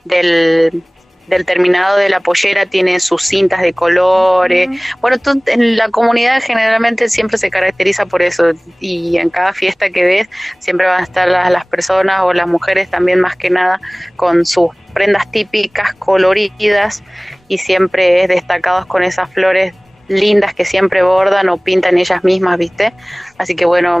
del, del terminado de la pollera tiene sus cintas de colores. Bueno, en la comunidad generalmente siempre se caracteriza por eso y en cada fiesta que ves siempre van a estar las, las personas o las mujeres también más que nada con sus prendas típicas, coloridas y siempre es destacados con esas flores lindas que siempre bordan o pintan ellas mismas, ¿viste? Así que bueno,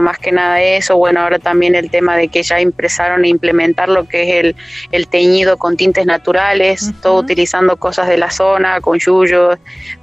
más que nada eso, bueno, ahora también el tema de que ya empezaron a implementar lo que es el, teñido con tintes naturales, todo utilizando cosas de la zona, con yuyos,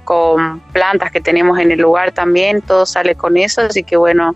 con plantas que tenemos en el lugar también, todo sale con eso, así que bueno,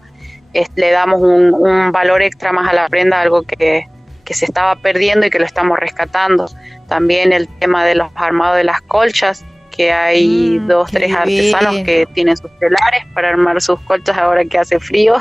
le damos un, un valor extra más a la prenda, algo que, que se estaba perdiendo y que lo estamos rescatando. También el tema de los armados de las colchas, que hay mm, dos, tres artesanos que tienen sus telares para armar sus colchas ahora que hace frío,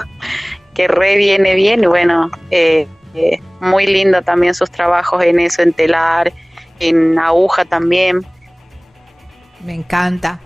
que re viene bien y bueno, eh, eh, muy lindo también sus trabajos en eso, en telar, en aguja también. Me encanta.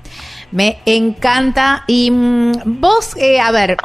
Me encanta. Y mm, vos, eh, a ver,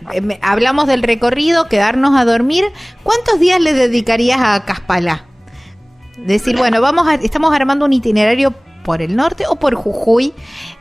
hablamos del recorrido, quedarnos a dormir. ¿Cuántos días le dedicarías a Caspalá? Decir, bueno, vamos a, estamos armando un itinerario por el norte o por Jujuy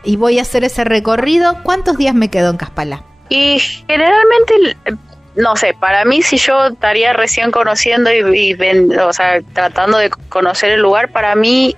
y voy a hacer ese recorrido. ¿Cuántos días me quedo en Caspalá? Y generalmente, no sé, para mí si yo estaría recién conociendo y, o sea, tratando de conocer el lugar, para mí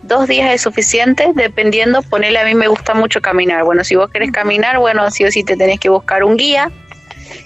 dos días es suficiente, dependiendo, ponerle a mí me gusta mucho caminar. Bueno, si vos querés caminar, bueno, sí o sí te tenés que buscar un guía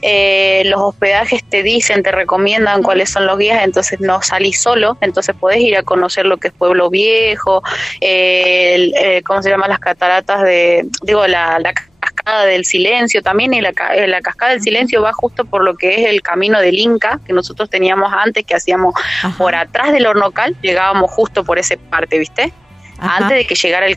eh, los hospedajes te dicen, te recomiendan cuáles son los guías, entonces no salís solo, entonces podés ir a conocer lo que es Pueblo Viejo, eh, eh, ¿cómo se llama? Las cataratas de, digo, la, cascada del silencio también, y la, la, cascada del silencio va justo por lo que es el camino del Inca, que nosotros teníamos antes, que hacíamos por atrás del hornocal, llegábamos justo por esa parte, ¿viste? Antes de que llegara el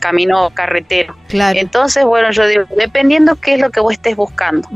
camino carretero. Entonces, bueno, yo digo, dependiendo qué es lo que vos estés buscando.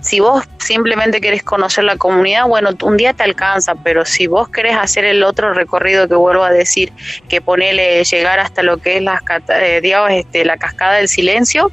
Si vos simplemente querés conocer la comunidad, bueno, un día te alcanza, pero si vos querés hacer el otro recorrido que vuelvo a decir, que ponele llegar hasta lo que es la, eh, digamos, este, la cascada del silencio,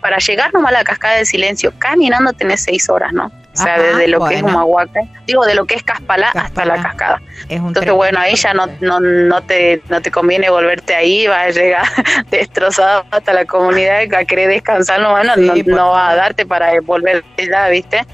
para llegar nomás a la cascada del silencio, caminando tenés seis horas, ¿no? O sea, desde lo que es Humahuaca, digo, de lo que es Caspalá, hasta la cascada. Entonces, bueno, ahí ya no, no, no, te, no te conviene volverte ahí, va a llegar destrozado hasta la comunidad a querer descansar, no, no, no, va a darte para volver allá, ¿viste?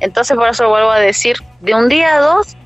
Entonces, por eso vuelvo a decir, de un día a dos,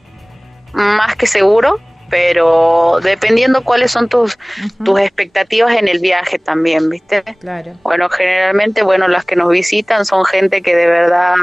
más que seguro, pero dependiendo cuáles son tus, tus expectativas en el viaje también, ¿viste? Claro. Bueno, generalmente, bueno, las que nos visitan son gente que de verdad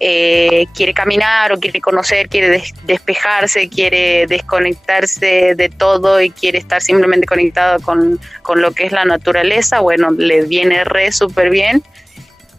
eh, quiere caminar o quiere conocer, quiere despejarse, quiere desconectarse de todo y quiere estar simplemente conectado con, con lo que es la naturaleza. Bueno, le viene re súper bien.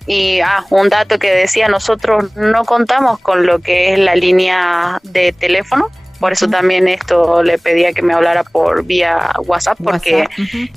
Y ah, un dato que decía, nosotros no contamos con lo que es la línea de teléfono, por eso también esto le pedía que me hablara por vía WhatsApp, porque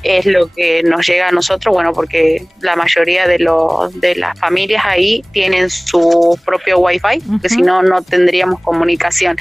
es lo que nos llega a nosotros, bueno, porque la mayoría de, los de las familias ahí tienen su propio Wi-Fi, porque si no, no tendríamos comunicación.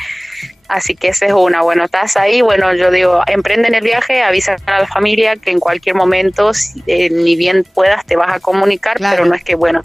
Así que esa es una. Bueno, estás ahí, bueno, yo digo, emprenden el viaje, avisa a la familia que en cualquier momento, eh, ni bien puedas, te vas a comunicar, pero no es que, bueno,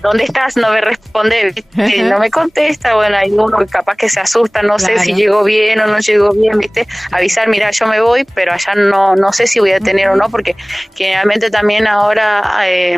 ¿dónde estás? No me responde, no me contesta, bueno, hay uno capaz que se asusta, no sé si llegó bien o no llegó bien, ¿viste? Avisar, mira, yo me voy, pero allá no, no sé si voy a tener o no, porque generalmente también ahora... Eh,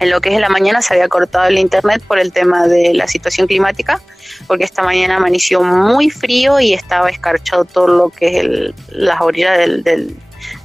en lo que es la mañana se había cortado el internet por el tema de la situación climática, porque esta mañana amaneció muy frío y estaba escarchado todo lo que es las orillas del,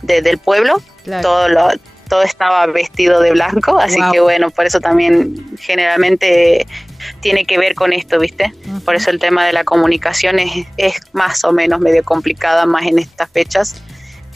del, pueblo, todo todo estaba vestido de blanco, así que bueno, por eso también generalmente tiene que ver con esto, ¿viste? Por eso el tema de la comunicación es, es más o menos medio complicada más en estas fechas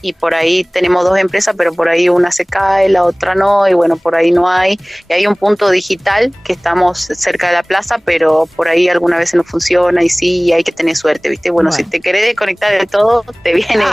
y por ahí tenemos dos empresas, pero por ahí una se cae, la otra no, y bueno, por ahí no hay. Y hay un punto digital que estamos cerca de la plaza, pero por ahí alguna vez no funciona y sí, hay que tener suerte, ¿viste? Bueno, si te querés desconectar de todo, te viene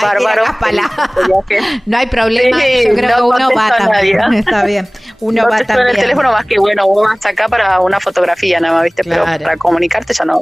bárbaro. no hay problema, yo creo que uno va también. Está bien, uno va también. el teléfono más que bueno, vos vas acá para una fotografía nada más, ¿viste? Pero para comunicarte ya no.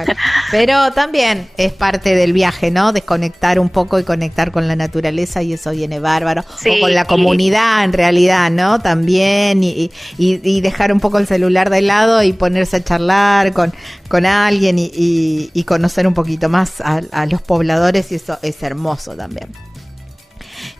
Pero también es parte del viaje, ¿no? Desconectar un poco y conectar con con la naturaleza y eso viene bárbaro. o con la comunidad en realidad, ¿no? También y, y, dejar un poco el celular de lado y ponerse a charlar con, con alguien y, conocer un poquito más a, los pobladores y eso es hermoso también.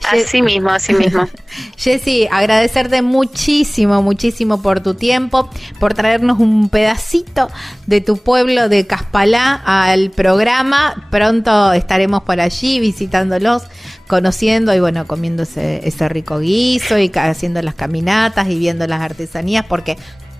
Así mismo, así mismo. Jessy, agradecerte muchísimo, muchísimo por tu tiempo, por traernos un pedacito de tu pueblo de Caspalá al programa. Pronto estaremos por allí visitándolos, conociendo y bueno, comiendo ese, ese rico guiso y haciendo las caminatas y viendo las artesanías, porque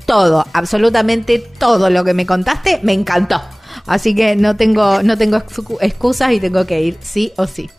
todo, absolutamente todo lo que me contaste me encantó. Así que no tengo, no tengo excusas y tengo que ir, sí o sí.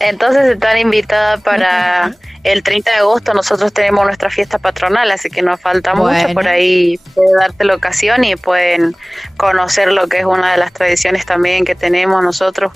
Entonces están invitadas para el 30 de agosto. Nosotros tenemos nuestra fiesta patronal, así que nos falta mucho. Por ahí puede darte la ocasión y pueden conocer lo que es una de las tradiciones también que tenemos nosotros,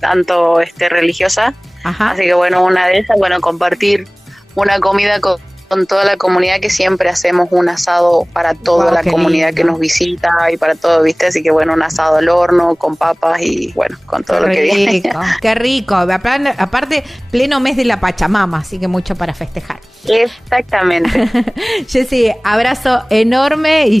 tanto este religiosa. Así que bueno, una de esas, bueno, compartir una comida con con toda la comunidad que siempre hacemos un asado para toda la comunidad que nos visita y para todo, ¿viste? Así que bueno, un asado al horno con papas y bueno, con todo lo que viene. Qué rico. Aparte, pleno mes de la Pachamama, así que mucho para festejar. Exactamente. Jessy, abrazo enorme y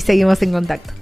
seguimos en contacto.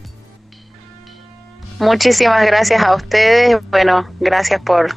Muchísimas gracias a ustedes. Bueno, gracias por,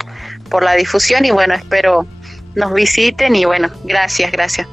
por la difusión y bueno, espero nos visiten y bueno, gracias, gracias.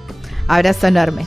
Abrazo enorme.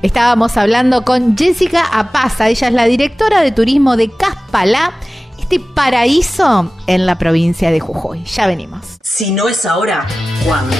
Estábamos hablando con Jessica Apaza, ella es la directora de turismo de Caspalá, este paraíso en la provincia de Jujuy. Ya venimos. Si no es ahora, ¿cuándo?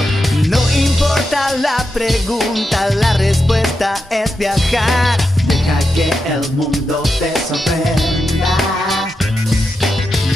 No importa la pregunta, la respuesta es viajar. Deja que el mundo te sorprenda.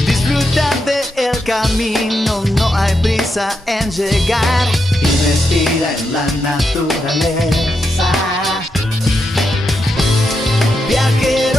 Disfruta del camino, no hay prisa en llegar respira en la naturaleza. Viajero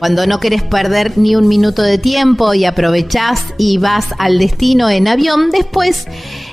Cuando no querés perder ni un minuto de tiempo y aprovechás y vas al destino en avión, después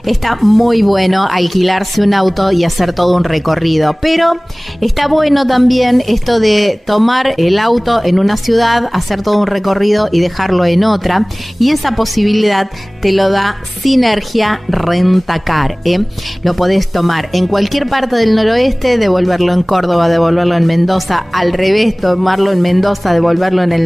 está muy bueno alquilarse un auto y hacer todo un recorrido. Pero está bueno también esto de tomar el auto en una ciudad, hacer todo un recorrido y dejarlo en otra. Y esa posibilidad te lo da Sinergia Rentacar. ¿eh? Lo podés tomar en cualquier parte del noroeste, devolverlo en Córdoba, devolverlo en Mendoza, al revés, tomarlo en Mendoza, devolverlo verlo en el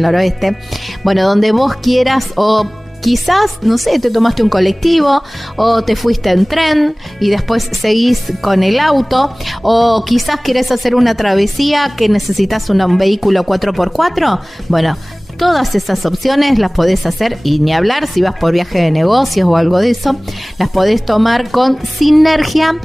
noroeste. Bueno, donde vos quieras o quizás, no sé, te tomaste un colectivo o te fuiste en tren y después seguís con el auto o quizás quieres hacer una travesía que necesitas un vehículo 4x4. Bueno, todas esas opciones las podés hacer y ni hablar si vas por viaje de negocios o algo de eso, las podés tomar con Sinergia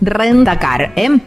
Rendacar. ¿eh?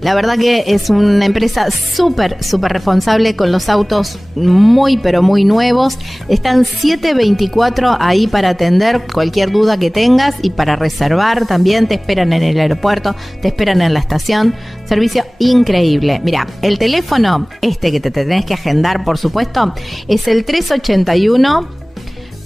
La verdad que es una empresa súper, súper responsable con los autos muy, pero muy nuevos. Están 724 ahí para atender cualquier duda que tengas y para reservar también. Te esperan en el aeropuerto, te esperan en la estación. Servicio increíble. Mira, el teléfono, este que te tenés que agendar, por supuesto, es el 381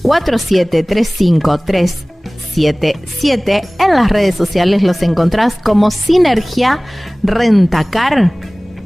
47353 77. En las redes sociales los encontrás como Sinergia Rentacar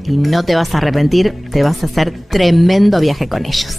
y no te vas a arrepentir, te vas a hacer tremendo viaje con ellos.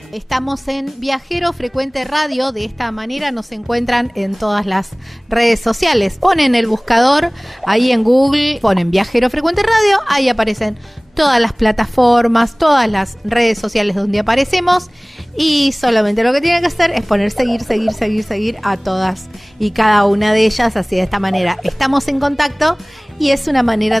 Estamos en Viajero Frecuente Radio. De esta manera nos encuentran en todas las redes sociales. Ponen el buscador ahí en Google, ponen Viajero Frecuente Radio, ahí aparecen todas las plataformas, todas las redes sociales donde aparecemos. Y solamente lo que tienen que hacer es poner seguir, seguir, seguir, seguir a todas y cada una de ellas. Así de esta manera estamos en contacto y es una manera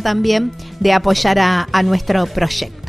también de apoyar a, a nuestro proyecto.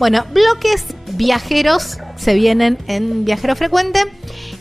Bueno, bloques viajeros se vienen en Viajero Frecuente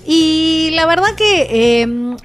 y la verdad que em,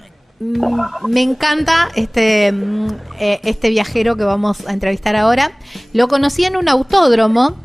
me encanta este, mm, eh, este viajero que vamos a entrevistar ahora. Lo conocí en un autódromo,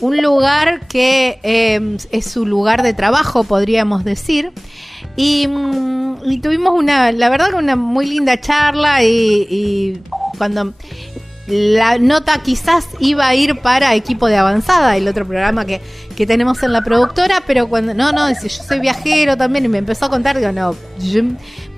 un lugar que em, es su lugar de trabajo, podríamos decir. Y, mm, tuvimos una, la verdad una muy linda charla y cuando la nota quizás iba a ir para equipo de avanzada, el otro programa que, tenemos en la productora, pero cuando, no, no, yo soy viajero también y me empezó a contar, digo, no,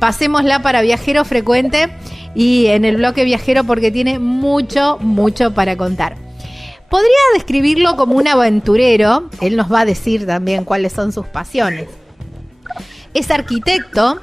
pasémosla para viajero frecuente y en el bloque viajero porque tiene mucho, mucho para contar. Podría describirlo como un aventurero, él nos va a decir también cuáles son sus pasiones. Es arquitecto,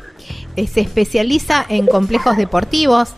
eh, se especializa en complejos deportivos,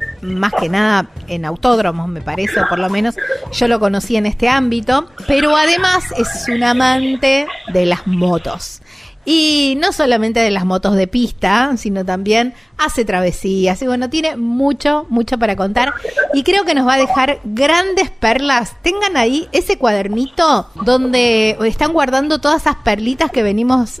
más que nada en autódromos, me parece, o por lo menos yo lo conocí en este ámbito, pero además es un amante de las motos. Y no solamente de las motos de pista, sino también hace travesías. Y bueno, tiene mucho, mucho para contar. Y creo que nos va a dejar grandes perlas. Tengan ahí ese cuadernito donde están guardando todas esas perlitas que venimos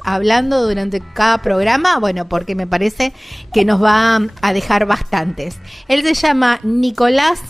hablando durante cada programa. Bueno, porque me parece que nos va a dejar bastantes. Él se llama Nicolás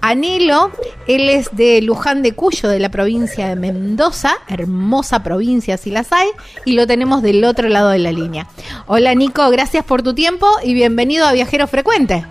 Anilo, él es de Luján de Cuyo, de la provincia de Mendoza, hermosa provincia si las hay, y lo tenemos del otro lado de la línea. Hola Nico, gracias por tu tiempo y bienvenido a Viajero Frecuente.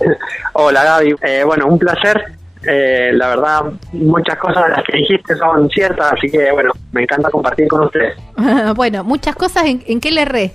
Hola Gaby, eh, bueno, un placer. Eh, la verdad, muchas cosas de las que dijiste son ciertas, así que bueno, me encanta compartir con ustedes. bueno, muchas cosas, ¿en, qué le erré?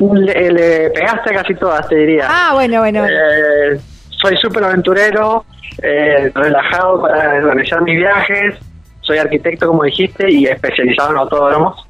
Le, le, pegaste casi todas, te diría. Ah, bueno, bueno. Eh, soy súper aventurero, eh, relajado para organizar mis viajes, soy arquitecto como dijiste y especializado en autódromos,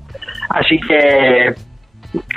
así que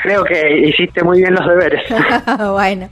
creo que hiciste muy bien los deberes. bueno,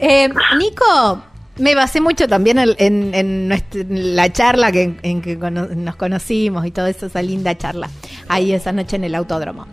eh, Nico, me basé mucho también en, la charla que, en que nos conocimos y toda esa linda charla ahí esa noche en el autódromo.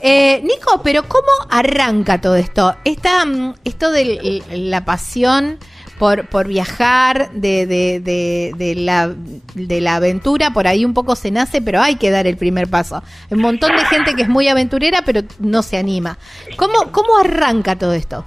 Eh, Nico, pero ¿cómo arranca todo esto? Esta, mm, esto de la pasión por, por viajar, de, de, de, la, de la aventura, por ahí un poco se nace, pero hay que dar el primer paso. Hay un montón de gente que es muy aventurera, pero no se anima. ¿Cómo, cómo arranca todo esto?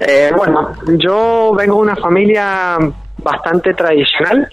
Eh, bueno, yo vengo de una familia bastante tradicional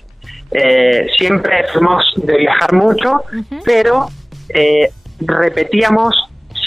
Eh, siempre fuimos de viajar mucho, pero eh, repetíamos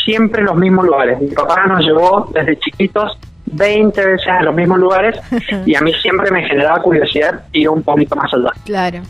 siempre los mismos lugares. Mi papá nos llevó desde chiquitos 20 veces a los mismos lugares y a mí siempre me generaba curiosidad ir un poquito más allá. Claro.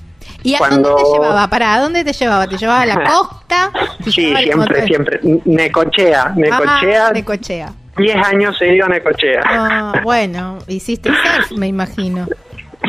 ¿Y a dónde te llevaba? ¿Para dónde te llevaba? ¿Te llevaba a la costa? Sí, siempre, siempre. Necochea, Necochea. Ah, Necochea. 10 años he ido a Necochea. Ah, bueno, hiciste surf, me imagino.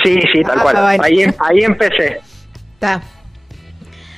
Sí, sí, tal ah, cual. Ahí, em, ahí empecé. Está.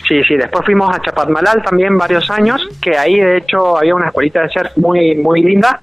Sí, sí, después fuimos a Chapadmalal también varios años, que ahí de hecho había una escuelita de surf muy muy linda,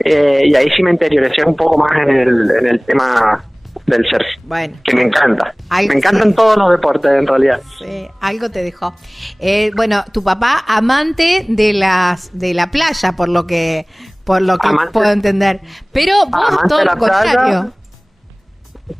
eh, y ahí sí me interioricé un poco más en el, en el tema del surf. Bueno. Que me encanta. Me encantan todos los deportes en realidad. Sí, algo te dejó. Eh, bueno, tu papá amante de las de la playa, por lo que por lo que puedo entender. Pero vos todo lo contrario.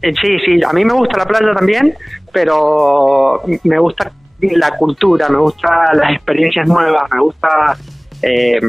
Eh, sí, sí, a mí me gusta la playa también, pero me gusta la cultura, me gusta las experiencias nuevas, me gusta eh,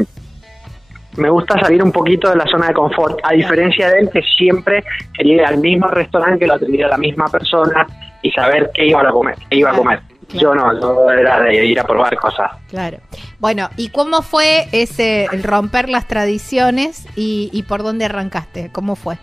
me gusta salir un poquito de la zona de confort, a diferencia de él que siempre quería ir al mismo restaurante que lo atendía la misma persona y saber qué iba a comer, qué iba a comer. Yo no, yo era de ir a probar cosas. Claro. Bueno, ¿y cómo fue ese romper las tradiciones y, por dónde arrancaste? ¿Cómo fue?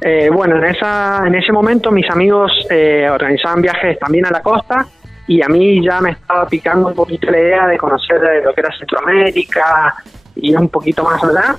Eh, bueno, en esa en ese momento mis amigos eh, organizaban viajes también a la costa y a mí ya me estaba picando un poquito la idea de conocer lo que era Centroamérica, y un poquito más allá.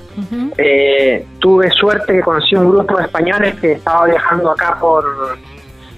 Eh, tuve suerte que conocí un grupo de españoles que estaba viajando acá por,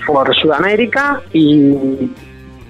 por Sudamérica y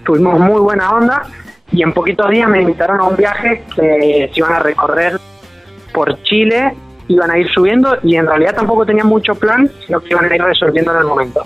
tuvimos muy buena onda y en poquitos días me invitaron a un viaje que se iban a recorrer por Chile, iban a ir subiendo y en realidad tampoco tenían mucho plan, sino que iban a ir resolviendo en el momento.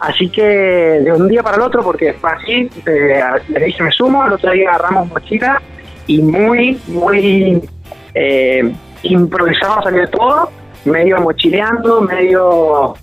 Así que de un día para el otro, porque fue así, eh, le dije me sumo, el otro día agarramos mochila y muy, muy eh, improvisado salió todo, medio mochileando, medio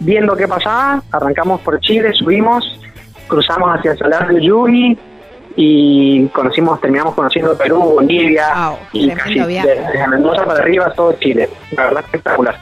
viendo qué pasaba, arrancamos por Chile, subimos, cruzamos hacia el Salar de Uyuni y conocimos, terminamos conociendo Perú, Bolivia y casi desde Mendoza para arriba todo Chile, la verdad espectacular.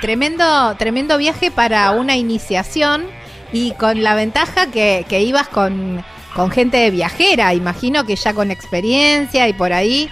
Tremendo, tremendo viaje para una iniciación y con la ventaja que, que ibas con con gente de viajera, imagino que ya con experiencia y por ahí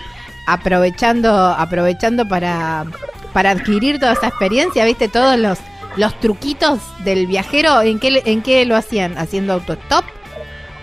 aprovechando aprovechando para para adquirir toda esa experiencia, ¿viste todos los los truquitos del viajero? ¿En qué en qué lo hacían? ¿Haciendo autostop?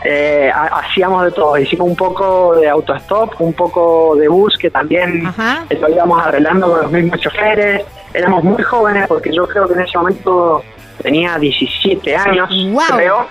Eh, hacíamos de todo, hicimos un poco de autostop, un poco de bus que también lo íbamos arreglando con los mismos choferes. Éramos muy jóvenes porque yo creo que en ese momento tenía 17 años, creo.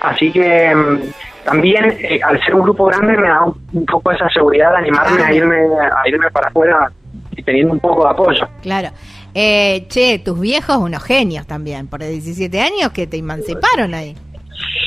Así que mm, también eh, al ser un grupo grande me da un, poco esa seguridad de animarme a irme a irme para afuera y teniendo un poco de apoyo. Claro. Eh, che, tus viejos unos genios también, por 17 años que te emanciparon ahí.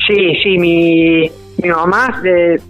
Sí, sí, mi, mi mamá de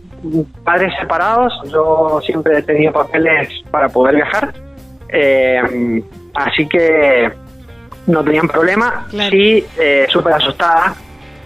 padres separados, yo siempre he tenido papeles para poder viajar, eh, así que no tenían problema, sí, eh, súper asustada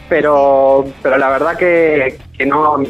pero, pero la verdad que, que no,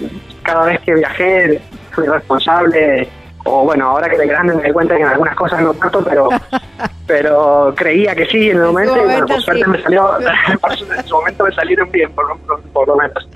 cada vez que viajé fui responsable o bueno, ahora que de grande me doy cuenta que en algunas cosas no tanto, pero pero creía que sí en el momento, y bueno, por suerte me salió, en su momento me salieron bien, por, por, lo menos.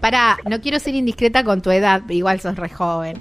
Para, no quiero ser indiscreta con tu edad, igual sos re joven.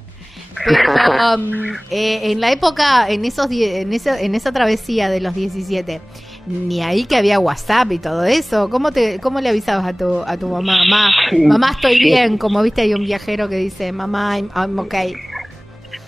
Pero um, eh, en la época, en esos en esa, en esa travesía de los 17, ni ahí que había WhatsApp y todo eso. ¿Cómo te cómo le avisabas a tu a tu mamá? Mamá, mamá estoy bien, como viste hay un viajero que dice, "Mamá, I'm, okay."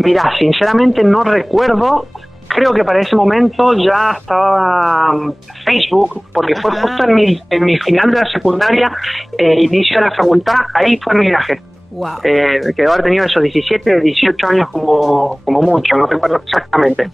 Mira, sinceramente no recuerdo. Creo que para ese momento ya estaba um, Facebook, porque fue justo en mi, en mi final de la secundaria, eh, inicio de la facultad, ahí fue mi viaje. Wow. Eh, que haber tenido esos 17, 18 años como, como mucho, no recuerdo exactamente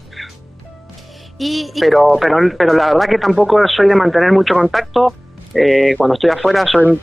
pero, pero, pero la verdad que tampoco soy de mantener mucho contacto. Eh, cuando estoy afuera soy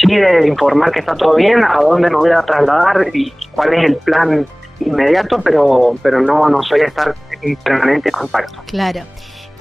sí de informar que está todo bien, a dónde me voy a trasladar y cuál es el plan inmediato, pero, pero no, no soy de estar en permanente contacto. Claro.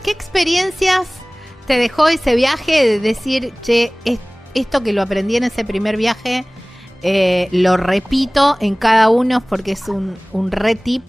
¿Qué experiencias te dejó ese viaje de decir, che, esto que lo aprendí en ese primer viaje, eh, lo repito en cada uno porque es un, un re tip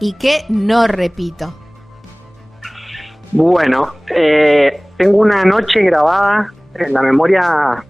y que no repito? Bueno, eh, tengo una noche grabada en la memoria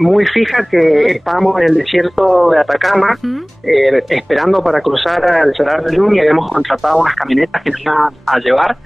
muy fija que estábamos en el desierto de Atacama eh, esperando para cruzar al Salar de Uyuni y habíamos contratado unas camionetas que nos iban a llevar.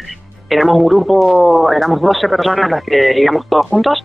Éramos un grupo, éramos 12 personas las que íbamos todos juntos.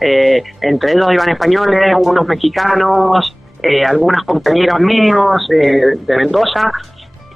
Eh, entre ellos iban españoles, unos mexicanos, eh, algunos compañeros míos de Mendoza.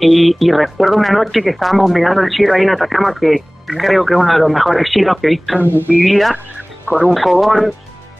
Y, y, recuerdo una noche que estábamos mirando el cielo ahí en Atacama, que creo que es uno de los mejores cielos que he visto en mi vida, con un fogón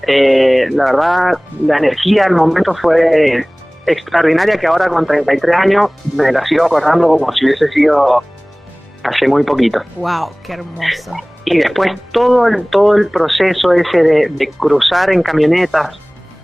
eh, la verdad, la energía del momento fue extraordinaria que ahora con 33 años me la sigo acordando como si hubiese sido hace muy poquito. Wow, qué hermoso. Y después todo el, todo el proceso ese de, cruzar en camionetas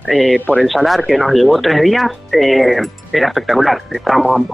eh, por el salar que nos llevó tres días eh, era espectacular. Estábamos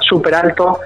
súper alto,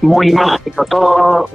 muy mágico todo,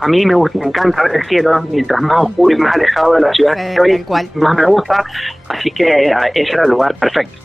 a mí me, gusta, me encanta ver el cielo, mientras más oscuro y más alejado de la ciudad que más me gusta, así que ah, ese era el lugar perfecto.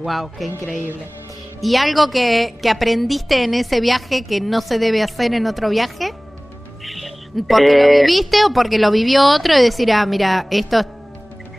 Wow, qué increíble. ¿Y algo que, aprendiste en ese viaje que no se debe hacer en otro viaje? ¿Porque lo eh, viviste o porque lo vivió otro y decir, ah, mira, esto,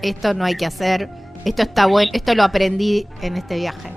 esto no hay que hacer, esto está bueno, esto lo aprendí en este viaje?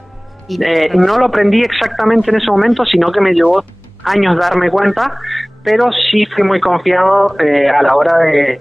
Eh, no lo aprendí exactamente en ese momento, sino que me llevó años darme cuenta, pero sí fui muy confiado eh, a la hora de,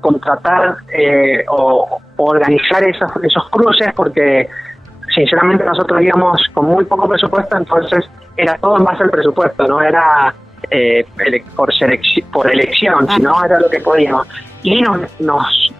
contratar eh, o, organizar esos, esos cruces porque sinceramente nosotros íbamos con muy poco presupuesto, entonces era todo en base al presupuesto, no era eh, por, por elección, sino era lo que podíamos. Y nos, nos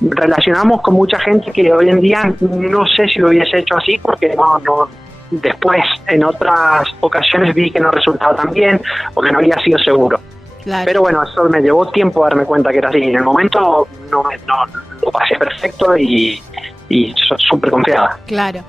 relacionamos con mucha gente que hoy en día no sé si lo hubiese hecho así porque no, no, Después, en otras ocasiones vi que no resultaba tan bien o que no había sido seguro. Pero bueno, eso me llevó tiempo darme cuenta que era así. En el momento no, no lo pasé perfecto y, y súper confiada. Claro.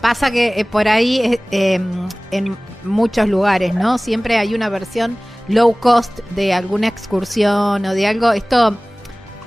Pasa que eh, por ahí eh, em, en muchos lugares, ¿no? Siempre hay una versión low cost de alguna excursión o de algo. Esto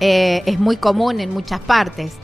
eh, es muy común en muchas partes.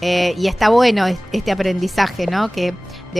y está bueno este aprendizaje, ¿no? Que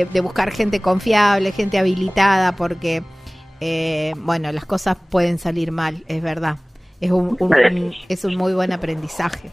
de, buscar gente confiable, gente habilitada, porque, eh, bueno, las cosas pueden salir mal, es verdad. Es un, es un muy buen aprendizaje.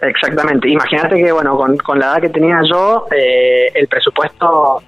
Exactamente. Imagínate que, bueno, con, la edad que tenía yo, eh, el presupuesto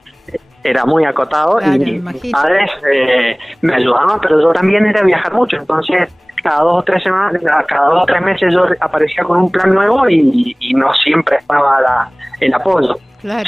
era muy acotado y mis padres eh, me ayudaban, pero yo también era viajar mucho, entonces cada dos o tres semanas, cada dos o tres meses yo aparecía con un plan nuevo y, no siempre estaba la, el apoyo.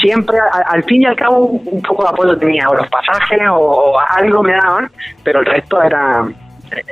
Siempre, al, fin y al cabo, un poco de apoyo tenía, o los pasajes o, algo me daban, pero el resto era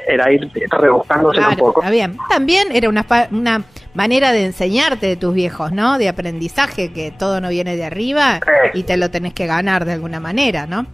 era ir rebuscándose un poco. Está bien. También era una, una manera de enseñarte de tus viejos, ¿no? De aprendizaje, que todo no viene de arriba y te lo tenés que ganar de alguna manera, ¿no?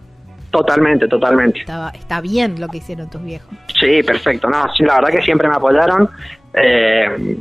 Totalmente, totalmente. está bien lo que hicieron tus viejos. Sí, perfecto. No, sí, la verdad que siempre me apoyaron. Eh,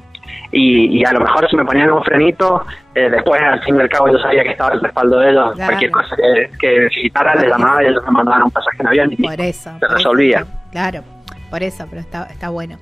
y, a lo mejor si me ponían un frenito, eh, después al fin y al cabo yo sabía que estaba el respaldo de ellos, cualquier cosa que, que necesitara les llamaba y ellos me mandaban un pasaje en avión y por eso, se resolvía. claro, por eso, pero está, está bueno.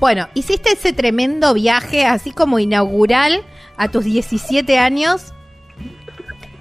Bueno, hiciste ese tremendo viaje así como inaugural a tus 17 años.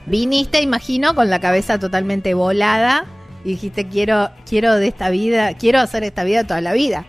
Viniste, imagino, con la cabeza totalmente volada y dijiste quiero quiero de esta vida, quiero hacer esta vida toda la vida.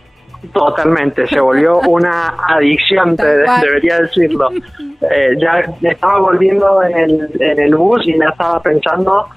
Totalmente, se volvió una adicción, te, debería decirlo. Eh, ya estaba volviendo en el, en el bus y ya estaba pensando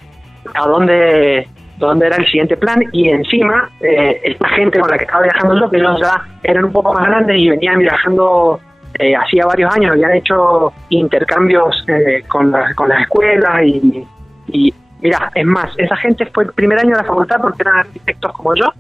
a dónde, dónde era el siguiente plan y encima eh, esta gente con la que estaba viajando yo, que ellos ya eran un poco más grandes y venían viajando eh, hacía varios años, habían hecho intercambios eh, con, con las escuelas y, y mira, es más, esa gente fue el primer año de la facultad porque eran arquitectos como yo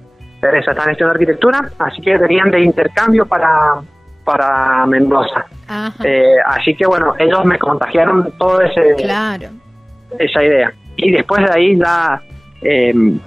Teresa está en arquitectura, así que venían de intercambio para, para Mendoza. Eh, así que bueno, ellos me contagiaron todo ese esa idea. Y después de ahí ya em,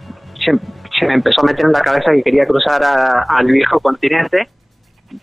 se, me empezó a meter en la cabeza que quería cruzar al viejo continente,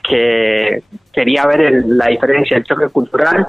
que quería ver la diferencia, el choque cultural.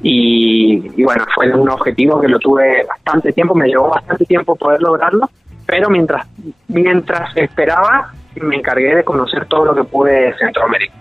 Y, y bueno, fue un objetivo que lo tuve bastante tiempo, me llevó bastante tiempo poder lograrlo pero mientras, mientras esperaba, me encargué de conocer todo lo que pude de Centroamérica.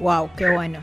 Wow, qué bueno.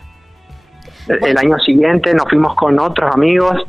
El, año siguiente nos fuimos con otros amigos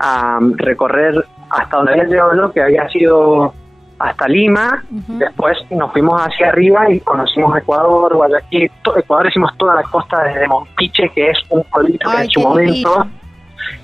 a recorrer hasta donde había llegado yo, que había sido hasta Lima, después nos fuimos hacia arriba y conocimos Ecuador, Guayaquil, Ecuador hicimos toda la costa desde Monpiche, que es un pueblito que en su momento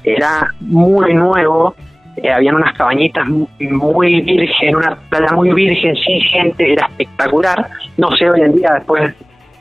era muy nuevo, eh, habían unas cabañitas muy, virgen, una playa muy virgen, sin gente, era espectacular, no sé hoy en día, después,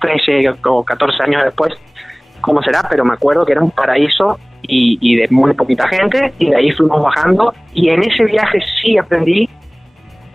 13 o 14 años después, cómo será, pero me acuerdo que era un paraíso y, y de muy poquita gente, y de ahí fuimos bajando, y en ese viaje sí aprendí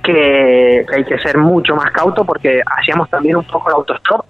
que hay que ser mucho más cauto porque hacíamos también un poco de autostop.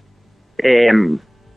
Eh,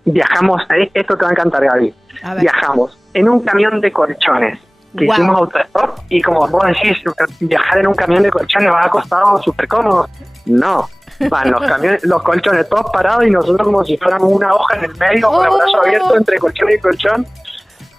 viajamos, esto te va a encantar Gaby, viajamos en un camión de colchones que hicimos autostop y como vos decís, viajar en un camión de colchones va a costado súper cómodo. No, van los camiones, los colchones todos parados y nosotros como si fuéramos una hoja en el medio con el brazo oh. abierto entre colchón y colchón.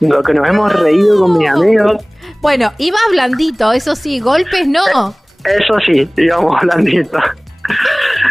Lo que nos hemos reído con mis amigos. Bueno, iba blandito, eso sí, golpes no. Eso sí, íbamos blandito.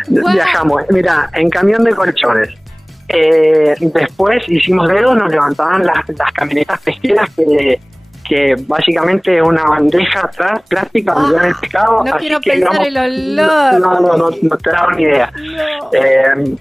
Viajamos, mira, en camión de colchones. Eh, después hicimos dedos, nos levantaban las, las camionetas pesqueras que, que básicamente es una bandeja atrás plástica donde ah, el pescado. No quiero pensar el olor. No, no, no, no, te daba ni idea. Eh,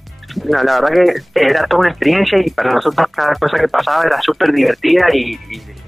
no, la verdad que era toda una experiencia y para nosotros cada cosa que pasaba era súper divertida y,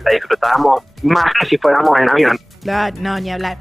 la disfrutábamos más que si fuéramos en avión. No, no, ni hablar.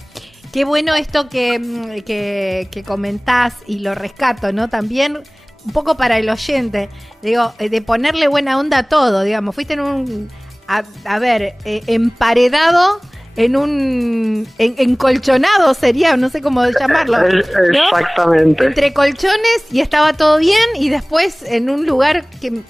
Qué bueno esto que, mm, que, que comentás y lo rescato, ¿no? También un poco para el oyente, digo, eh, de ponerle buena onda a todo, digamos, fuiste en un, a, ver, eh, emparedado en un en, encolchonado sería, no sé cómo llamarlo. Exactamente. Entre colchones y estaba todo bien y después en un lugar que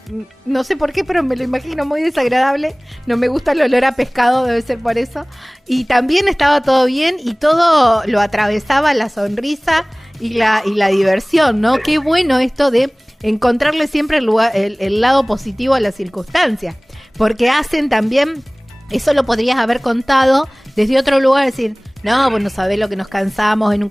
no sé por qué, pero me lo imagino muy desagradable. No me gusta el olor a pescado, debe ser por eso. Y también estaba todo bien y todo lo atravesaba la sonrisa y la y la diversión, ¿no? Qué bueno esto de encontrarle siempre el, lugar, el lado positivo a las circunstancias, porque hacen también eso lo podrías haber contado desde otro lugar, decir, no, pues no sabés lo que nos cansamos en un,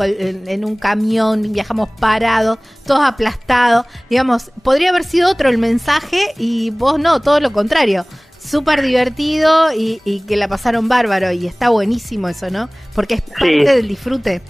en, un camión, viajamos parados, todos aplastados. Digamos, podría haber sido otro el mensaje y vos no, todo lo contrario. Súper divertido y, que la pasaron bárbaro y está buenísimo eso, ¿no? Porque es parte del disfrute.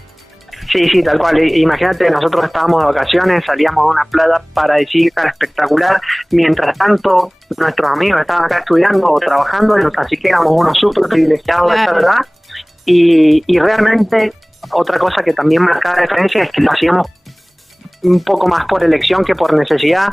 Sí, sí, tal cual. Imagínate, nosotros estábamos de vacaciones, salíamos a una playa paradisíaca espectacular, mientras tanto nuestros amigos estaban acá estudiando o trabajando, así que éramos unos súper privilegiados, la verdad. Y, y realmente otra cosa que también marcaba la diferencia es que lo hacíamos un poco más por elección que por necesidad,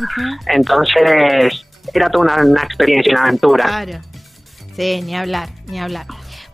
entonces era toda una, experiencia, una aventura. Claro. Sí, ni hablar, ni hablar.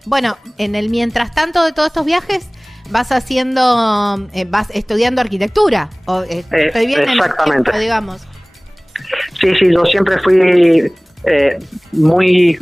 Bueno, en el mientras tanto de todos estos viajes, vas haciendo, eh, vas estudiando arquitectura. O, eh, eh, estoy bien exactamente. digamos. Sí, sí, yo siempre fui muy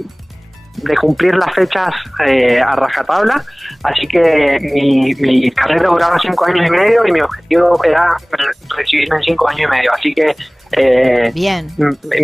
de cumplir las fechas a rajatabla, así que mi, mi, carrera duraba cinco años y medio y mi objetivo era recibirme en cinco años y medio, así que Bien.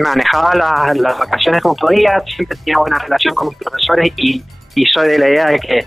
manejaba las, vacaciones como podía, siempre tenía buena relación con mis profesores y, y soy de la idea de que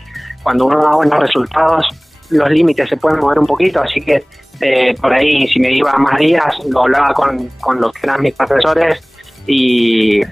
cuando uno da buenos resultados los límites se pueden mover un poquito, así que eh, por ahí si me iba más días lo hablaba con, con los que eran mis profesores y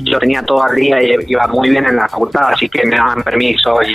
yo tenía todo día y iba muy bien en la facultad, así que me daban permiso y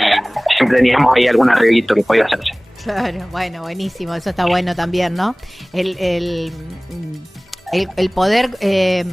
siempre teníamos ahí algún arreglito que podía hacerse. Claro, bueno, buenísimo, eso está bueno también, ¿no? El, el, el, poder... Eh,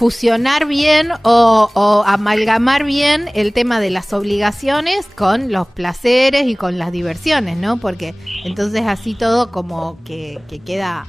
fusionar bien o, amalgamar bien el tema de las obligaciones con los placeres y con las diversiones, ¿no? Porque entonces así todo como que, queda,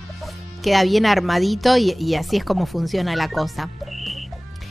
queda bien armadito y, así es como funciona la cosa.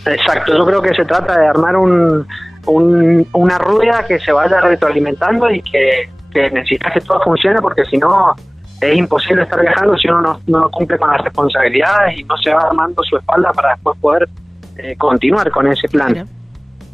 Exacto, yo creo que se trata de armar un, una rueda que se vaya retroalimentando y que, que necesitas que todo funcione porque si no es imposible estar viajando si uno no, cumple con las responsabilidades y no se va armando su espalda para después poder eh, continuar con ese plan.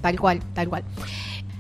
Tal cual, tal cual.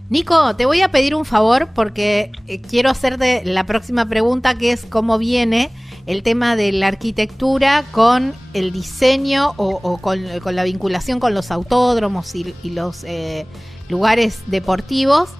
Nico, te voy a pedir un favor porque eh, quiero hacerte la próxima pregunta que es cómo viene el tema de la arquitectura con el diseño o, con, la vinculación con los autódromos y, los eh, lugares deportivos.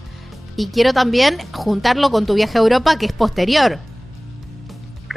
Y quiero también juntarlo con tu viaje a Europa que es posterior.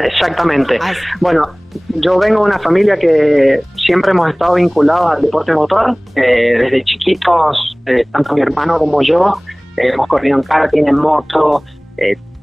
Exactamente. Bueno, yo vengo de una familia que siempre hemos estado vinculados al deporte motor. Eh, desde chiquitos, eh, tanto mi hermano como yo, eh, hemos corrido en karting, en moto,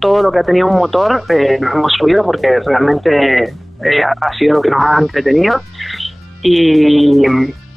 todo lo que ha tenido un motor eh, nos hemos subido porque realmente ha sido lo que nos ha entretenido. Y,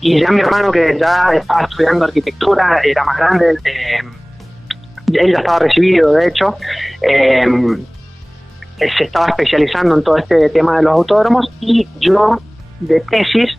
ya mi hermano que ya estaba estudiando arquitectura, era más grande, él ya estaba recibido de hecho, se estaba especializando en todo este tema de los autódromos y yo de tesis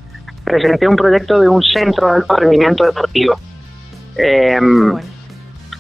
presenté un proyecto de un centro de alto rendimiento deportivo.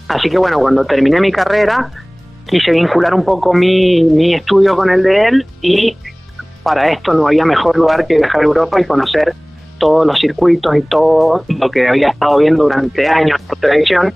Así que bueno, cuando terminé mi carrera, quise vincular un poco mi, mi estudio con el de él y para esto no había mejor lugar que viajar a Europa y conocer todos los circuitos y todo lo que había estado viendo durante años por televisión.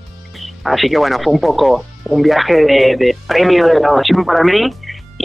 Así que bueno, fue un poco un viaje de, premio de graduación para mí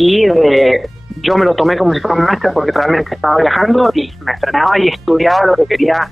y de, yo me lo tomé como si fuera un máster porque realmente estaba viajando y me estrenaba y estudiaba lo que quería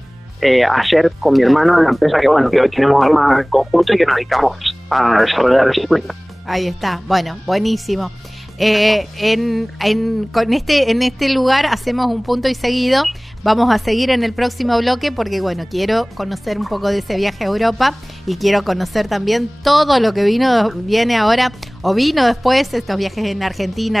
eh, hacer con mi hermano en la empresa que bueno que hoy tenemos armas conjunto y que nos dedicamos a desarrollar el circuito. Ahí está, bueno, buenísimo. Eh, en, con este, en este lugar hacemos un punto y seguido. Vamos a seguir en el próximo bloque porque, bueno, quiero conocer un poco de ese viaje a Europa y quiero conocer también todo lo que vino, viene ahora o vino después, estos viajes en Argentina,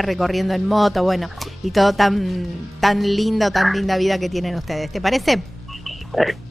recorriendo en moto, bueno, y todo tan, tan lindo, tan linda vida que tienen ustedes. ¿Te parece?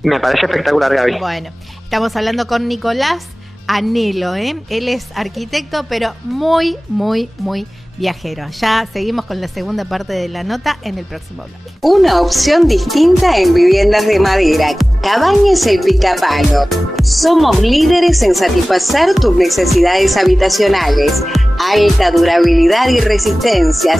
Me parece espectacular, Gaby. Bueno, estamos hablando con Nicolás Anelo, ¿eh? Él es arquitecto, pero muy, muy, muy viajero. Ya seguimos con la segunda parte de la nota en el próximo bloque. Una opción distinta en viviendas de madera. Cabañas El Picapalo. Somos líderes en satisfacer tus necesidades habitacionales. Alta durabilidad y resistencia.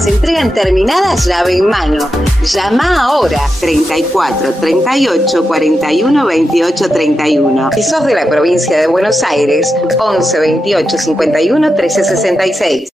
Se entregan terminadas llave en mano. Llama ahora 34 38 41 28 31. Si sos de la provincia de Buenos Aires, 11 28 51 13 66.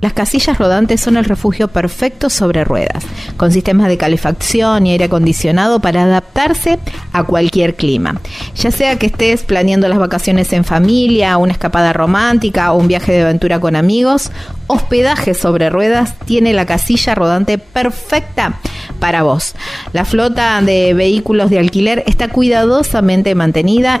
Las casillas rodantes son el refugio perfecto sobre ruedas, con sistemas de calefacción y aire acondicionado para adaptarse a cualquier clima. Ya sea que estés planeando las vacaciones en familia, una escapada romántica o un viaje de aventura con amigos, Hospedaje sobre Ruedas tiene la casilla rodante perfecta para vos. La flota de vehículos de alquiler está cuidadosamente mantenida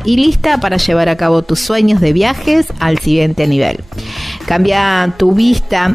y lista para llevar a cabo tus sueños de viajes al siguiente nivel. Cambia tu vista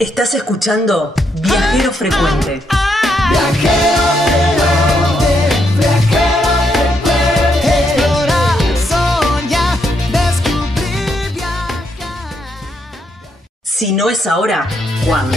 Estás escuchando Viajero Frecuente. Viajero Si no es ahora, ¿cuándo?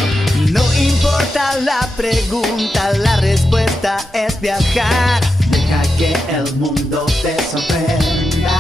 No importa la pregunta, la respuesta es viajar. Deja que el mundo te sorprenda.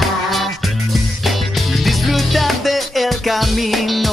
Disfruta del camino,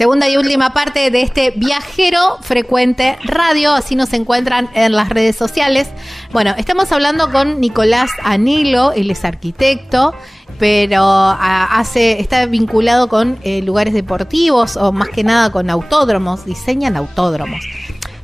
Segunda y última parte de este viajero frecuente radio, así nos encuentran en las redes sociales. Bueno, estamos hablando con Nicolás Anilo, él es arquitecto, pero hace está vinculado con lugares deportivos o más que nada con autódromos, diseñan autódromos.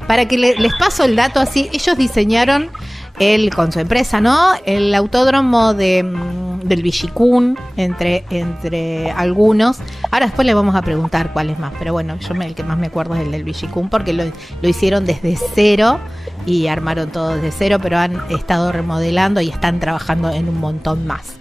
Para que les paso el dato así, ellos diseñaron él con su empresa, ¿no? El autódromo de, mm, del Villicún, entre, entre algunos. Ahora después le vamos a preguntar cuál es más, pero bueno, yo me, el que más me acuerdo es el del Villicún porque lo, lo hicieron desde cero y armaron todo desde cero, pero han estado remodelando y están trabajando en un montón más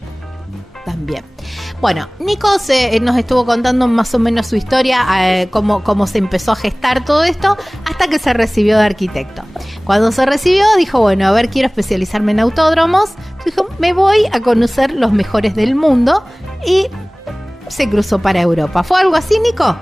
también. Bueno, Nico eh, nos estuvo contando más o menos su historia, eh, cómo, cómo se empezó a gestar todo esto, hasta que se recibió de arquitecto. Cuando se recibió, dijo, bueno, a ver, quiero especializarme en autódromos. Dijo, me voy a conocer los mejores del mundo y se cruzó para Europa. ¿Fue algo así, Nico?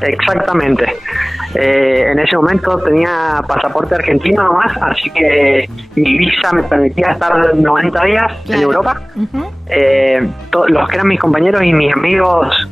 Exactamente. Eh, en ese momento tenía pasaporte argentino nomás, así que mi visa me permitía estar 90 días en Europa. Eh, los que eran mis compañeros y mis amigos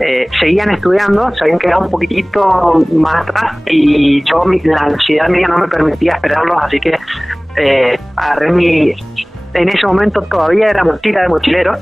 eh, seguían estudiando, se habían quedado un poquitito más atrás y yo, la ansiedad mía no me permitía esperarlos, así que agarré mi. En ese momento todavía era mochila de mochilero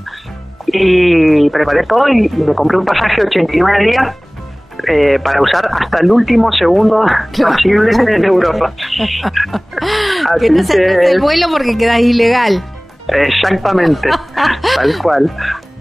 y preparé todo y me compré un pasaje de 89 días eh, para usar hasta el último segundo posible en Europa. que no se el vuelo porque queda ilegal. Exactamente, tal cual.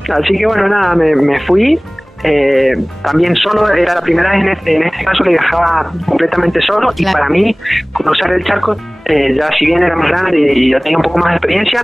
Así que bueno, nada, me, me fui eh, también solo, era la primera vez en este, en este caso que viajaba completamente solo y para mí cruzar el charco, eh, ya si bien era más grande y yo tenía un poco más de experiencia,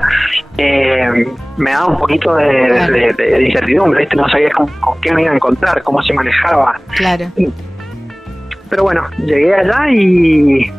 eh, me daba un poquito de, incertidumbre, no sabía con, qué me iba a encontrar, cómo se manejaba. Claro. Pero bueno, llegué allá y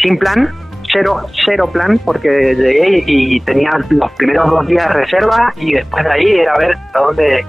sin plan, cero, cero plan, porque llegué y tenía los primeros dos días de reserva y después de ahí era ver a dónde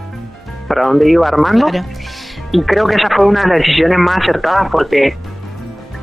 para dónde iba armando. Y creo que esa fue una de las decisiones más acertadas porque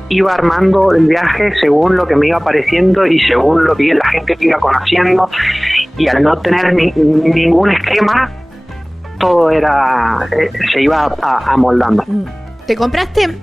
iba armando el viaje según lo que me iba pareciendo y según lo que la gente que iba conociendo. Y al no tener ningún esquema, todo era eh, se iba amoldando. Mm. ¿Te compraste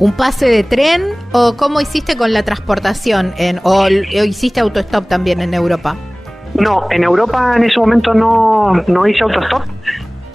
un pase de tren o cómo hiciste con la transportación? En, o, o hiciste autostop también en Europa? No, en Europa en ese momento no, no hice autostop.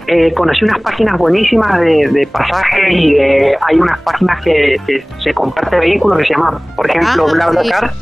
Eh, conocí unas páginas buenísimas de, de pasajes y de, hay unas páginas que, se comparte vehículos que se llama, por ejemplo, ah, BlaBlaCar,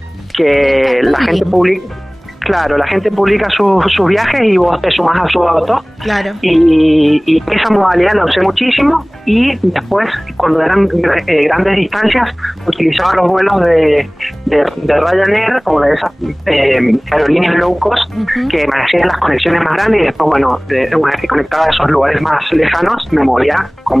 que la gente publica Claro, la gente publica sus viajes y vos te sumas a su auto. Claro. Y, esa modalidad la usé muchísimo y después, cuando eran eh, grandes distancias, utilizaba los vuelos de, de, Ryanair o de esas eh, aerolíneas low cost que me hacían las conexiones más grandes y después, bueno, de, una vez que conectaba a esos lugares más lejanos, me movía con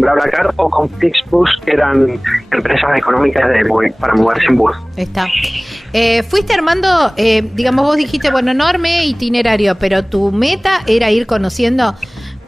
BlaBlaCar o con Flixbus, que eran empresas económicas de, para moverse en bus. Está. Eh, fuiste armando, eh, digamos, vos dijiste, bueno, enorme itinerario, pero tu meta era ir conociendo,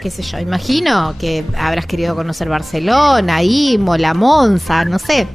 qué sé yo, imagino que habrás querido conocer Barcelona, Imola, Monza, no sé.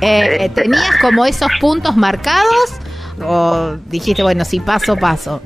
Eh, ¿Tenías como esos puntos marcados o dijiste, bueno, si paso, paso?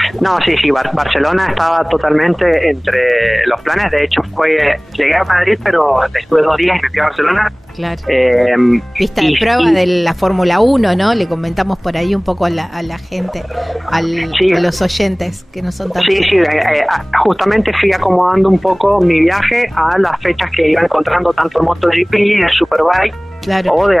No, sí, sí, Barcelona estaba totalmente entre los planes. De hecho, fue llegué a Madrid, pero estuve dos días y me fui a Barcelona. Claro. Eh, Vista de prueba de la Fórmula 1, ¿no? Le comentamos por ahí un poco a la, a la gente, al, a los oyentes que no son tan. Sí, sí, eh, eh, justamente fui acomodando un poco mi viaje a las fechas que iba encontrando tanto en MotoGP, en Superbike. Claro. o de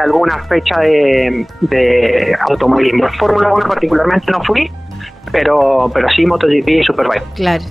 alguna fecha de, de automovilismo. Fórmula 1 particularmente no fui, pero, pero sí MotoGP y Superbike. Claro.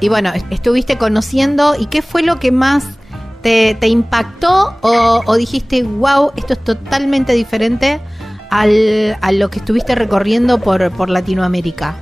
Y bueno, estuviste conociendo, ¿y qué fue lo que más te, te impactó o, dijiste, wow, esto es totalmente diferente al, a lo que estuviste recorriendo por, por Latinoamérica?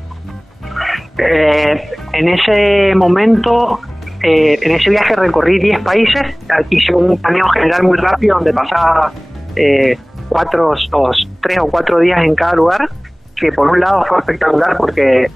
Eh, en ese momento, eh, en ese viaje recorrí 10 países, hice un paneo general muy rápido donde pasaba eh, cuatro o tres o cuatro días en cada lugar que por un lado fue espectacular porque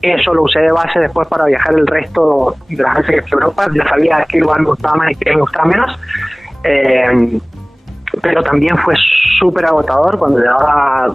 eso lo usé de base después para viajar el resto de las veces que Europa. Ya sabía qué lugar me gustaba más y qué me gustaba menos. Eh, pero también fue súper agotador cuando llevaba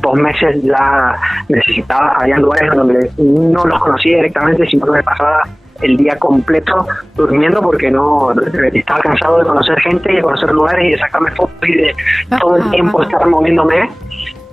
dos meses ya necesitaba, había lugares donde no los conocía directamente, sino que me pasaba el día completo durmiendo porque no estaba cansado de conocer gente y de conocer lugares y de sacarme fotos y de todo el tiempo estar moviéndome.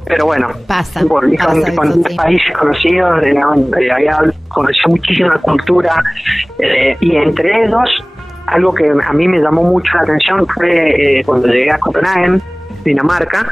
Pero bueno, pasa, con, países conocidos, eh, eh, había conocido muchísima cultura eh, y entre ellos algo que a mí me llamó mucho la atención fue cuando llegué a Copenhague, Dinamarca,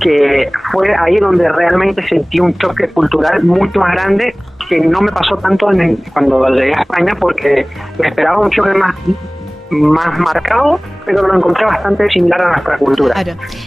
que fue ahí donde realmente sentí un choque cultural mucho más grande que no me pasó tanto cuando llegué a España porque esperaba un choque más más marcado, pero lo encontré bastante similar a nuestra cultura.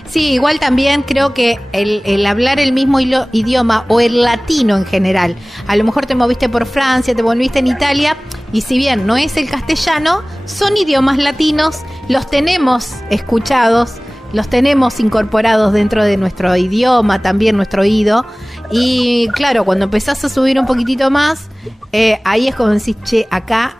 Sí, igual también creo que el, el, hablar el mismo idioma o el latino en general, a lo mejor te moviste por Francia, te volviste en Italia, y si bien no es el castellano, son idiomas latinos, los tenemos escuchados, los tenemos incorporados dentro de nuestro idioma, también nuestro oído. Y claro, cuando empezás a subir un poquitito más, eh, ahí es como decís, che, acá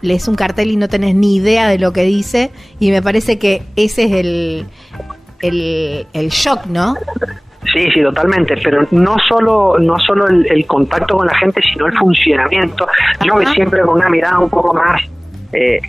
lees un cartel y no tenés ni idea de lo que dice. Y me parece que ese es el, el, shock, ¿no? Sí, sí, totalmente, pero no solo no solo el, contacto con la gente, sino el funcionamiento. Yo siempre con una mirada un poco más eh,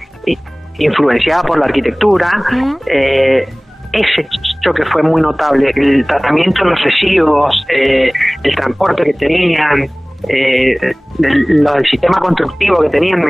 influenciada por la arquitectura, eh, ese choque fue muy notable. El tratamiento de los residuos, eh, el transporte que tenían, eh, el, sistema constructivo que tenían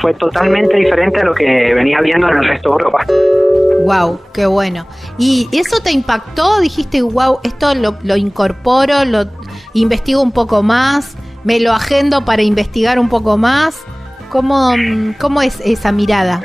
fue totalmente diferente a lo que venía viendo en el resto de Europa. Wow, qué bueno. ¿Y eso te impactó? Dijiste, wow, esto lo, lo incorporo, lo investigo un poco más, me lo agendo para investigar un poco más. ¿Cómo, cómo es esa mirada?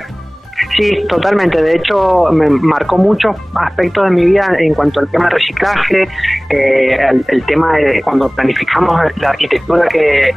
Sí, totalmente. De hecho, me marcó muchos aspectos de mi vida en cuanto al tema de reciclaje, eh, el, tema de cuando planificamos la arquitectura que,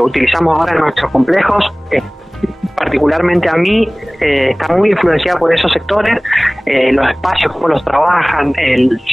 utilizamos ahora en nuestros complejos. Eh, particularmente a mí eh, está muy influenciada por esos sectores, los espacios, cómo los trabajan,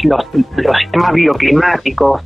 los, los, sistemas bioclimáticos,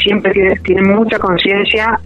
siempre tienen, mucha conciencia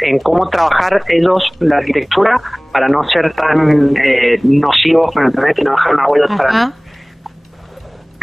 en cómo trabajar ellos la arquitectura para no ser tan eh, nocivos con el planeta y no dejar una huella para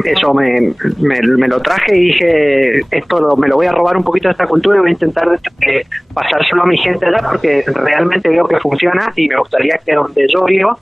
eso me, me, lo traje y dije esto me lo voy a robar un poquito de esta cultura y voy a intentar eh, pasárselo a mi gente allá porque realmente veo que funciona y me gustaría que donde yo vivo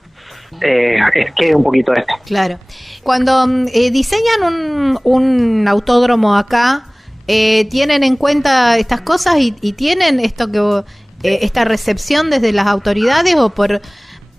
eh, quede un poquito de esto. Claro. Cuando eh, diseñan un, un autódromo acá, eh, tienen en cuenta estas cosas y, tienen esto que eh, esta recepción desde las autoridades o por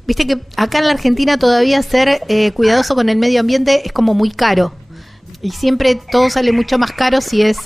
viste que acá en la Argentina todavía ser eh, cuidadoso con el medio ambiente es como muy caro. Y siempre todo sale mucho más caro si es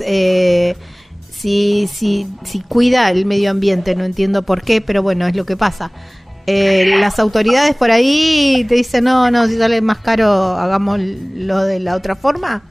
si, si, si cuida el medio ambiente. No entiendo por qué pero bueno es lo que pasa. Las autoridades por ahí te dicen no no si sale más caro hagamos lo de la otra forma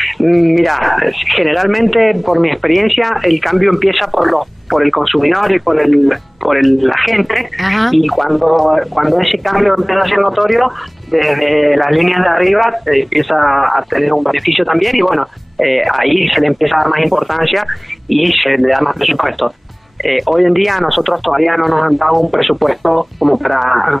Mira, generalmente por mi experiencia el cambio empieza por los por el consumidor y por el por el, la gente. Y cuando cuando ese cambio empieza a ser notorio desde las líneas de arriba eh, empieza a tener un beneficio también. Y bueno eh, ahí se le empieza a dar más importancia y se le da más presupuesto. Eh, hoy en día nosotros todavía no nos han dado un presupuesto como para,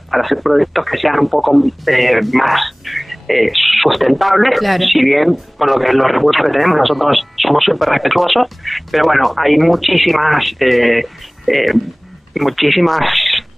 para hacer proyectos que sean un poco más eh, sustentables, si bien con lo que los recursos que tenemos nosotros somos súper respetuosos, pero bueno, hay muchísimas, eh, eh, muchísimas,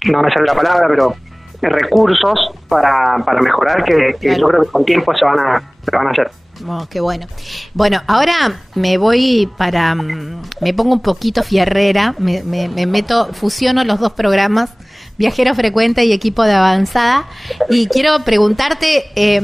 no me sale la palabra, pero recursos para, para mejorar que, yo creo que con tiempo se van a, se van a hacer. Oh, qué bueno. Bueno, ahora me voy para. Mm, me pongo un poquito fierrera, me, me, me meto, fusiono los dos programas viajero frecuente y equipo de avanzada. Y quiero preguntarte, eh,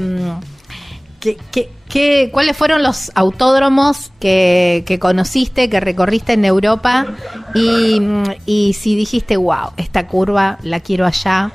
¿qué, cuáles fueron los autódromos que, conociste, que recorriste en Europa? Y, y si dijiste, wow, esta curva la quiero allá,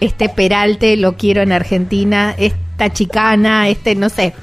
este peralte lo quiero en Argentina, esta chicana, este, no sé.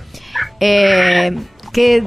Eh, ¿qué,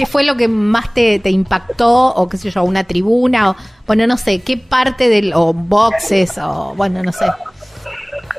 ¿Qué fue lo que más te, te, impactó? O qué sé yo, una tribuna, o bueno, no sé, ¿qué parte del, o boxes, o bueno, no sé?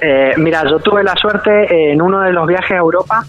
Eh, mira, yo tuve la suerte en uno de los viajes a Europa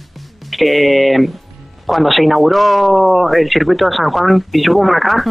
que cuando se inauguró el circuito de San Juan Pillugum acá,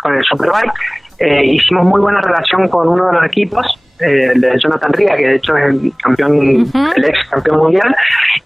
con el Superbike, eh, hicimos muy buena relación con uno de los equipos eh, de Jonathan Ria, que de hecho es el campeón, el ex campeón mundial,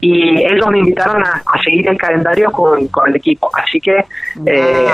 y ellos me invitaron a, seguir el calendario con, el equipo. Así que eh,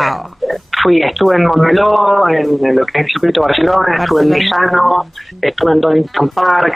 fui, estuve en Montmeló, en, lo que es el circuito de Barcelona, estuve en Misano, estuve en Donington Park,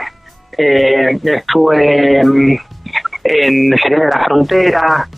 eh, estuve en, en Jerez de la Frontera,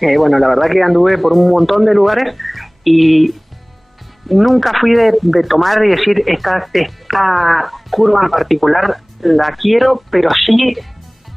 Eh, bueno, la verdad que anduve por un montón de lugares y nunca fui de, tomar y decir esta, esta curva en particular la quiero, pero sí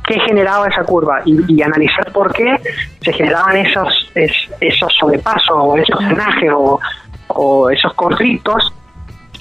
qué generaba esa curva y, analizar por qué se generaban esos esos sobrepasos o esos frenajes o, o esos corritos,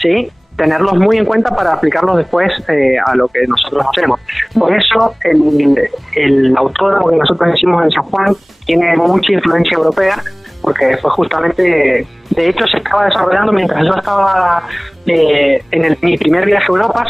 ¿sí? tenerlos muy en cuenta para aplicarlos después eh, a lo que nosotros hacemos. Por eso el, el autódromo que nosotros hicimos en San Juan tiene mucha influencia europea, porque fue justamente, de hecho se estaba desarrollando mientras yo estaba eh, en el, mi primer viaje a Europa,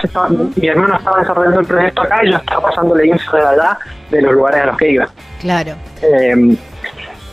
mi hermano estaba desarrollando el proyecto acá y yo estaba pasándole info de allá de los lugares a los que iba. Claro. Eh,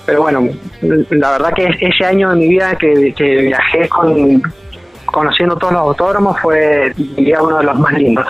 pero bueno, la verdad que ese año de mi vida que, que viajé con, conociendo todos los autódromos fue, diría, uno de los más lindos.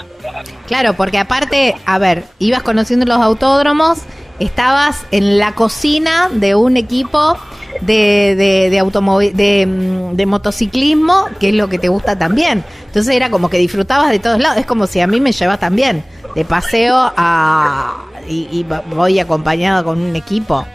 Claro, porque aparte, a ver, ibas conociendo los autódromos, estabas en la cocina de un equipo de, de, de, mm, de, motociclismo, que es lo que te gusta también. Entonces era como que disfrutabas de todos lados. Es como si a mí me llevas también de paseo a, y, voy acompañado con un equipo.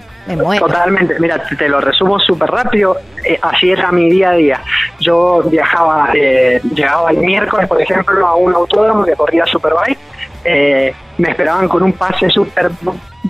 Totalmente, mira, te, lo resumo súper rápido, eh, así era mi día a día. Yo viajaba, eh, llegaba el miércoles, por ejemplo, a un autódromo que corría Superbike, eh, me esperaban con un pase súper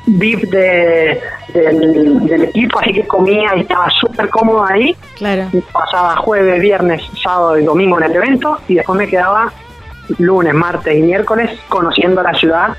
VIP de, del, equipo, así que comía y estaba súper cómodo ahí. Claro. Pasaba jueves, viernes, sábado y domingo en el evento y después me quedaba lunes, martes y miércoles conociendo la ciudad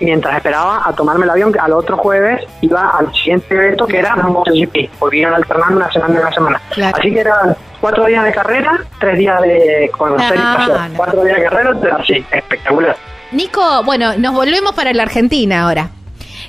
mientras esperaba a tomarme el avión, al otro jueves iba al siguiente evento que era MotoGP, iban alternando una semana y una semana. Así que eran cuatro días de carrera, tres días de conocer y ah, Cuatro días de carrera, así, espectacular. Nico, bueno, nos volvemos para la Argentina ahora.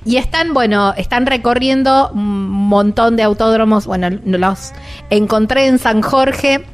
Y están, bueno, están recorriendo un montón de autódromos. Bueno, los encontré en San Jorge,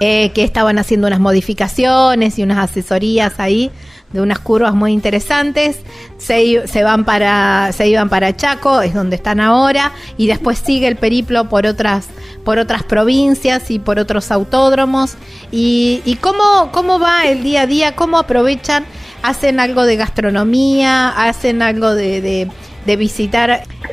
eh, que estaban haciendo unas modificaciones y unas asesorías ahí de unas curvas muy interesantes. Se, se, van para, se iban para Chaco, es donde están ahora, y después sigue el periplo por otras, por otras provincias y por otros autódromos. Y, y cómo, cómo va el día a día, cómo aprovechan, hacen algo de gastronomía, hacen algo de, de, visitar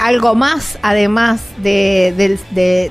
algo más, además de,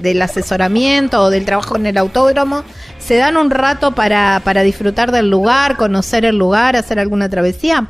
del asesoramiento o del trabajo en el autódromo ¿Se dan un rato para, para disfrutar del lugar, conocer el lugar, hacer alguna travesía?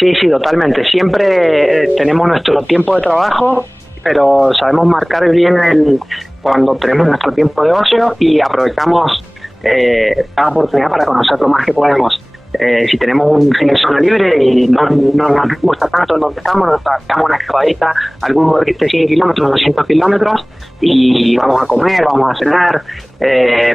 Sí, sí, totalmente. Siempre eh, tenemos nuestro tiempo de trabajo, pero sabemos marcar bien el, cuando tenemos nuestro tiempo de ocio y aprovechamos eh, cada oportunidad para conocer lo más que podemos. Eh, si tenemos un fin de semana libre y no, nos gusta tanto donde estamos, nos damos una escapadita algún lugar que esté 100 kilómetros, 200 kilómetros y vamos a comer, vamos a cenar. Eh,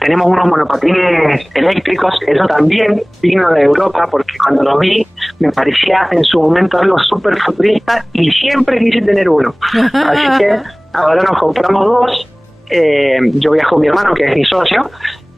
tenemos unos monopatines eléctricos, eso también vino de Europa porque cuando lo vi me parecía en su momento algo súper futurista y siempre quise tener uno. Así que ahora nos compramos dos. Eh, yo viajo con mi hermano, que es mi socio,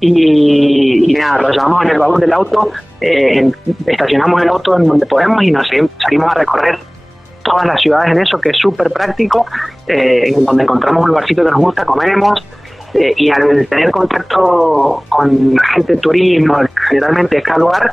y, nada, lo llevamos en el baúl del auto, eh, estacionamos el auto en donde podemos y nos salimos a recorrer todas las ciudades en eso, que es súper práctico, eh, en donde encontramos un lugarcito que nos gusta, comemos, eh, y al tener contacto con gente de turismo, generalmente de cada lugar,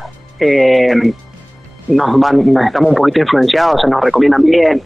nos, nos estamos un poquito influenciados, se nos recomiendan bien,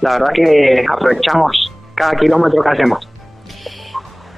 la verdad que aprovechamos cada kilómetro que hacemos.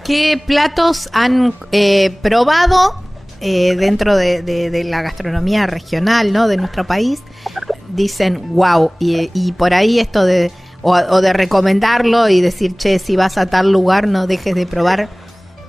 ¿Qué platos han eh, probado eh, dentro de, la gastronomía regional ¿no? de nuestro país? Dicen, wow, y, por ahí esto de, o, de recomendarlo y decir, che, si vas a tal lugar no dejes de probar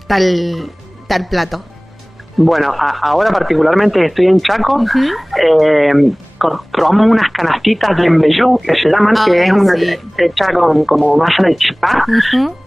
tal, tal plato. Bueno, ahora particularmente estoy en Chaco. Eh, probamos unas canastitas de embellú que se llaman, que es una hecha con como masa de chipá,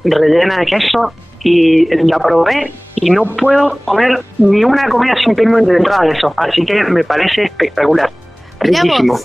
rellena de queso y la probé y no puedo comer ni una comida sin pedirme de entrada de eso. Así que me parece espectacular.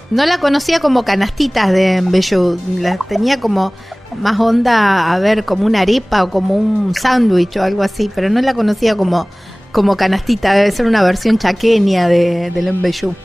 no la conocía como canastitas de Embellú, la tenía como más onda a ver como una arepa o como un sándwich o algo así, pero no la conocía como, como canastita, debe ser una versión chaqueña de, del Embellú.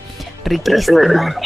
Riquísimo.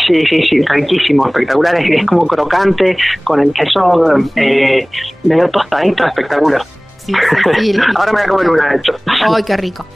Sí, sí, sí, riquísimo, espectacular. Es, como crocante, con el queso eh, medio tostadito, espectacular. Ahora me voy a comer una, de hecho. ¡Ay, qué rico!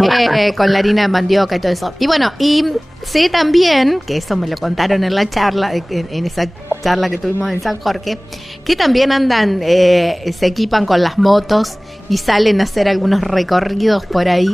Eh, con la harina de mandioca y todo eso. Y bueno, y sé también, que eso me lo contaron en la charla, en, esa charla que tuvimos en San Jorge, que también andan, eh, se equipan con las motos y salen a hacer algunos recorridos por ahí,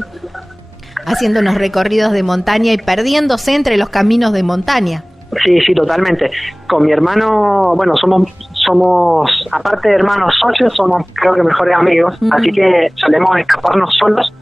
haciendo unos recorridos de montaña y perdiéndose entre los caminos de montaña. Sí, sí, totalmente. Con mi hermano, bueno, somos somos, aparte de hermanos socios, somos creo que mejores amigos, así que solemos escaparnos solos.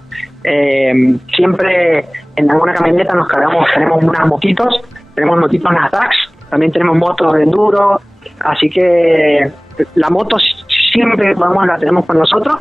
Eh, siempre en alguna camioneta nos cargamos, tenemos unas motitos, tenemos motitos Nasdaq, también tenemos motos de enduro, así que la moto siempre vamos, la tenemos con nosotros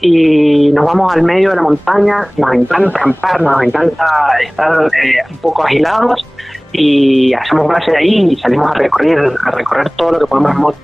y nos vamos al medio de la montaña, nos encanta acampar, nos encanta estar eh, un poco agilados y hacemos base ahí y salimos a recorrer, a recorrer todo lo que podemos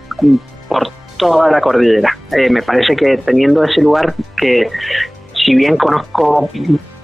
por toda la cordillera. Eh, me parece que teniendo ese lugar que si bien conozco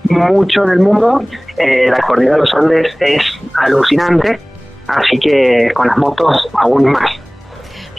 mucho en el mundo, eh, la cordillera de los Andes es alucinante, así que con las motos aún más.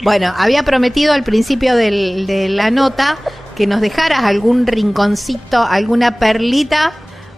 Bueno, había prometido al principio de la nota que nos dejaras algún rinconcito, alguna perlita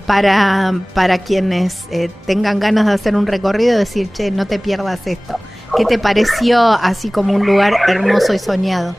para, para quienes eh, tengan ganas de hacer un recorrido decir, che, no te pierdas esto. ¿Qué te pareció así como un lugar hermoso y soñado?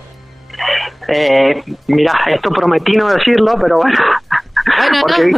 Eh, mira, esto prometí no decirlo, pero bueno. porque,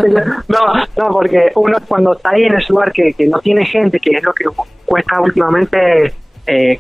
no. no, porque uno cuando está ahí en ese lugar que, que no tiene gente, que es lo que cuesta últimamente eh,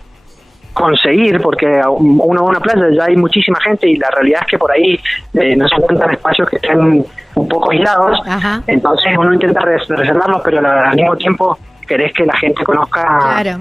conseguir, porque uno va a una playa ya hay muchísima gente y la realidad es que por ahí eh, no se encuentran espacios que estén un poco aislados, entonces uno intenta reservarlos, pero al mismo tiempo querés que la gente conozca. Claro,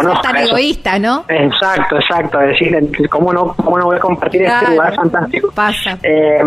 no es tan egoísta, ¿no? Exacto, exacto, es decir, ¿cómo no, cómo no voy a compartir este lugar fantástico? Pasa. Eh,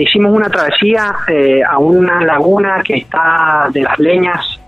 hicimos una travesía eh, a una laguna que está de las leñas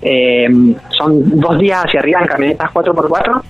eh, son dos días hacia arriba en camionetas 4x4.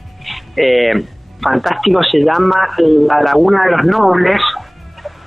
Eh, fantástico, se llama la Laguna de los Nobles,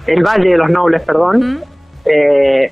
el Valle de los Nobles, perdón. Eh,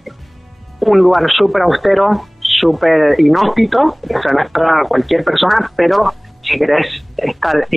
un lugar súper austero, súper inhóspito, o sea, no es para cualquier persona, pero si querés estar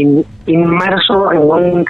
inmerso en un,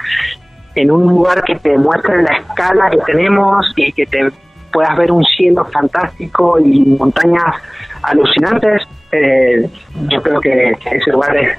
en un lugar que te muestre la escala que tenemos y que te puedas ver un cielo fantástico y montañas alucinantes, eh, yo creo que, ese lugar es,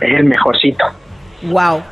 el mejorcito. Wow.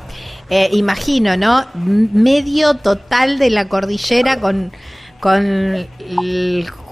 Eh, imagino, ¿no? Medio total de la cordillera con, con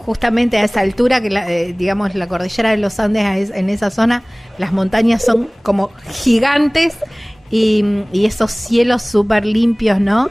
justamente a esa altura, que eh, digamos la cordillera de los Andes en esa zona, las montañas son como gigantes y, y esos cielos súper limpios, ¿no?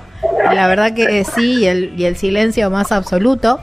La verdad que sí, y el, y el silencio más absoluto,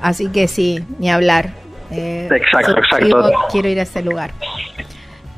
así que sí, ni hablar. Eh, exacto, exacto. quiero ir a ese lugar.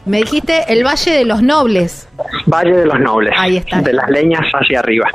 Me dijiste el Valle de los Nobles. Valle de los Nobles. Ahí está. De las leñas hacia arriba.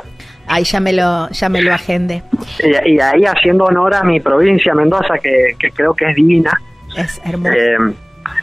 Ahí ya me lo, ya me lo agende. Y, ahí haciendo honor a mi provincia, Mendoza, que, creo que es divina. Es hermoso. Eh,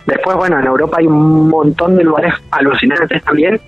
después, bueno, en Europa hay un montón de lugares alucinantes también,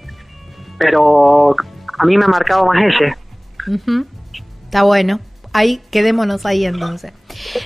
pero a mí me ha marcado más ese. Está bueno ahí quedémonos ahí entonces.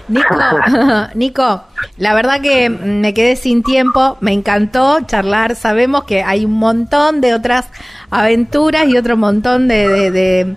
Nico, Nico, la verdad que me quedé sin tiempo, me encantó charlar, sabemos que hay un montón de otras aventuras y otro montón de,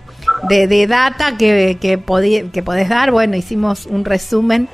de, data que, que, que podés dar, bueno, hicimos un resumen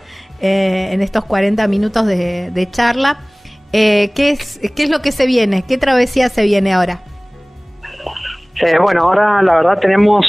eh, en estos 40 minutos de, charla. Eh, ¿qué, es, ¿Qué es lo que se viene? ¿Qué travesía se viene ahora? Eh, bueno, ahora la verdad tenemos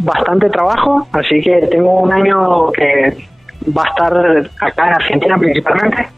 bastante trabajo, así que tengo un año que va a estar acá en Argentina principalmente.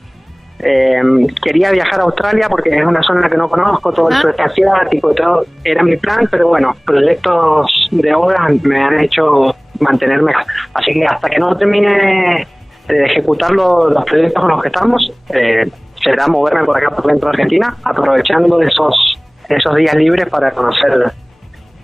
Eh, quería viajar a Australia porque es una zona que no conozco, todo el sudeste asiático, todo era mi plan, pero bueno, proyectos de obra me han hecho mantenerme. Así que hasta que no termine de ejecutar los, proyectos con los que estamos, eh, será moverme por acá por dentro de Argentina, aprovechando esos, esos días libres para conocer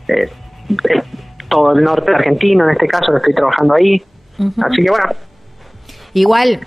eh, todo el norte argentino, en este caso, que estoy trabajando ahí. Así que bueno. Igual,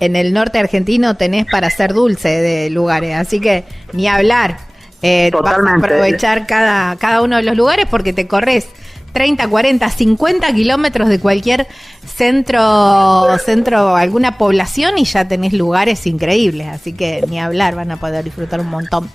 en el norte argentino tenés para hacer dulce de lugares, así que ni hablar. Eh, Totalmente. aprovechar cada, cada uno de los lugares porque te corres 30, 40, 50 kilómetros de cualquier centro, centro, alguna población y ya tenés lugares increíbles, así que ni hablar, van a poder disfrutar un montón.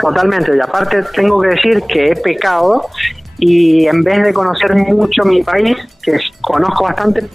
Totalmente, y aparte tengo que decir que he pecado y en vez de conocer mucho mi país, que conozco bastante,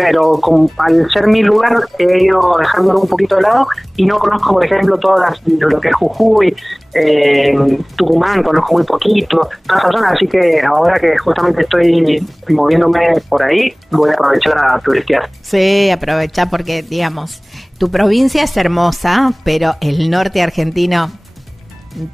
pero al ser mi lugar he ido dejándolo un poquito de lado y no conozco, por ejemplo, todas lo que es Jujuy, eh, Tucumán, conozco muy poquito, todas esas zonas, así que ahora que justamente estoy moviéndome por ahí, voy a aprovechar a turistear. Sí, aprovecha porque, digamos, tu provincia es hermosa, pero el norte argentino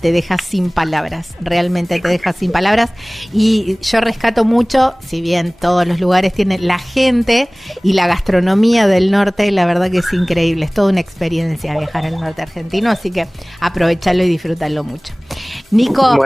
te deja sin palabras, realmente te deja sin palabras. Y yo rescato mucho, si bien todos los lugares tienen la gente y la gastronomía del norte, la verdad que es increíble, es toda una experiencia viajar al norte argentino, así que aprovechalo y disfrútalo mucho. Nico,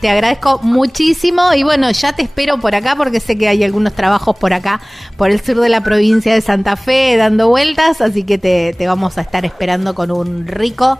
te agradezco muchísimo y bueno, ya te espero por acá porque sé que hay algunos trabajos por acá, por el sur de la provincia de Santa Fe, dando vueltas, así que te, te vamos a estar esperando con un rico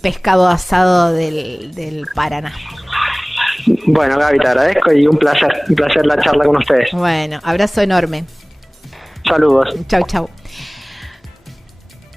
pescado asado del, del Paraná. Bueno, Gaby, te agradezco y un placer, un placer la charla con ustedes. Bueno, abrazo enorme. Saludos. Chau, chau.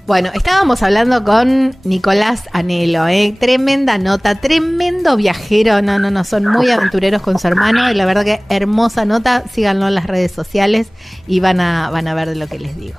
Bueno, estábamos hablando con Nicolás Anelo, ¿eh? tremenda nota, tremendo viajero, no, no, no, son muy aventureros con su hermano y la verdad que hermosa nota, síganlo en las redes sociales y van a, van a ver de lo que les digo.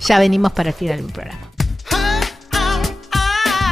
Ya venimos para el final del programa.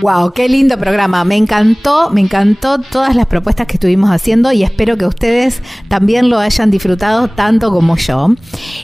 Wow, qué lindo programa. Me encantó, me encantó todas las propuestas que estuvimos haciendo y espero que ustedes también lo hayan disfrutado tanto como yo.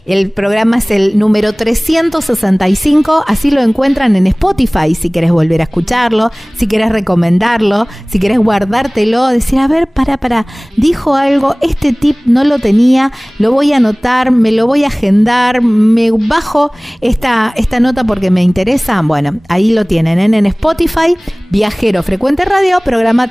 El programa es el número 365, así lo encuentran en Spotify si quieres volver a escucharlo, si quieres recomendarlo, si quieres guardártelo, decir, a ver, para, para, dijo algo, este tip no lo tenía, lo voy a anotar, me lo voy a agendar, me bajo esta, esta nota porque me interesa. Bueno, ahí lo tienen ¿eh? en Spotify Viajero Frecuente Radio, programa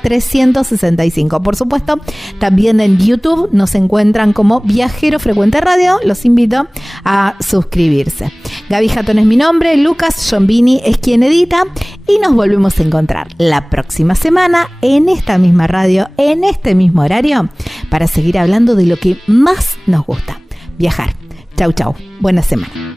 365. Por supuesto, también en YouTube nos encuentran como Viajero Frecuente Radio. Los invito a suscribirse. Gaby Jatón es mi nombre, Lucas Giombini es quien edita y nos volvemos a encontrar la próxima semana en esta misma radio, en este mismo horario, para seguir hablando de lo que más nos gusta, viajar. Chau, chau. Buena semana.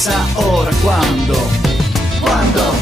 pensa ora quando, quando?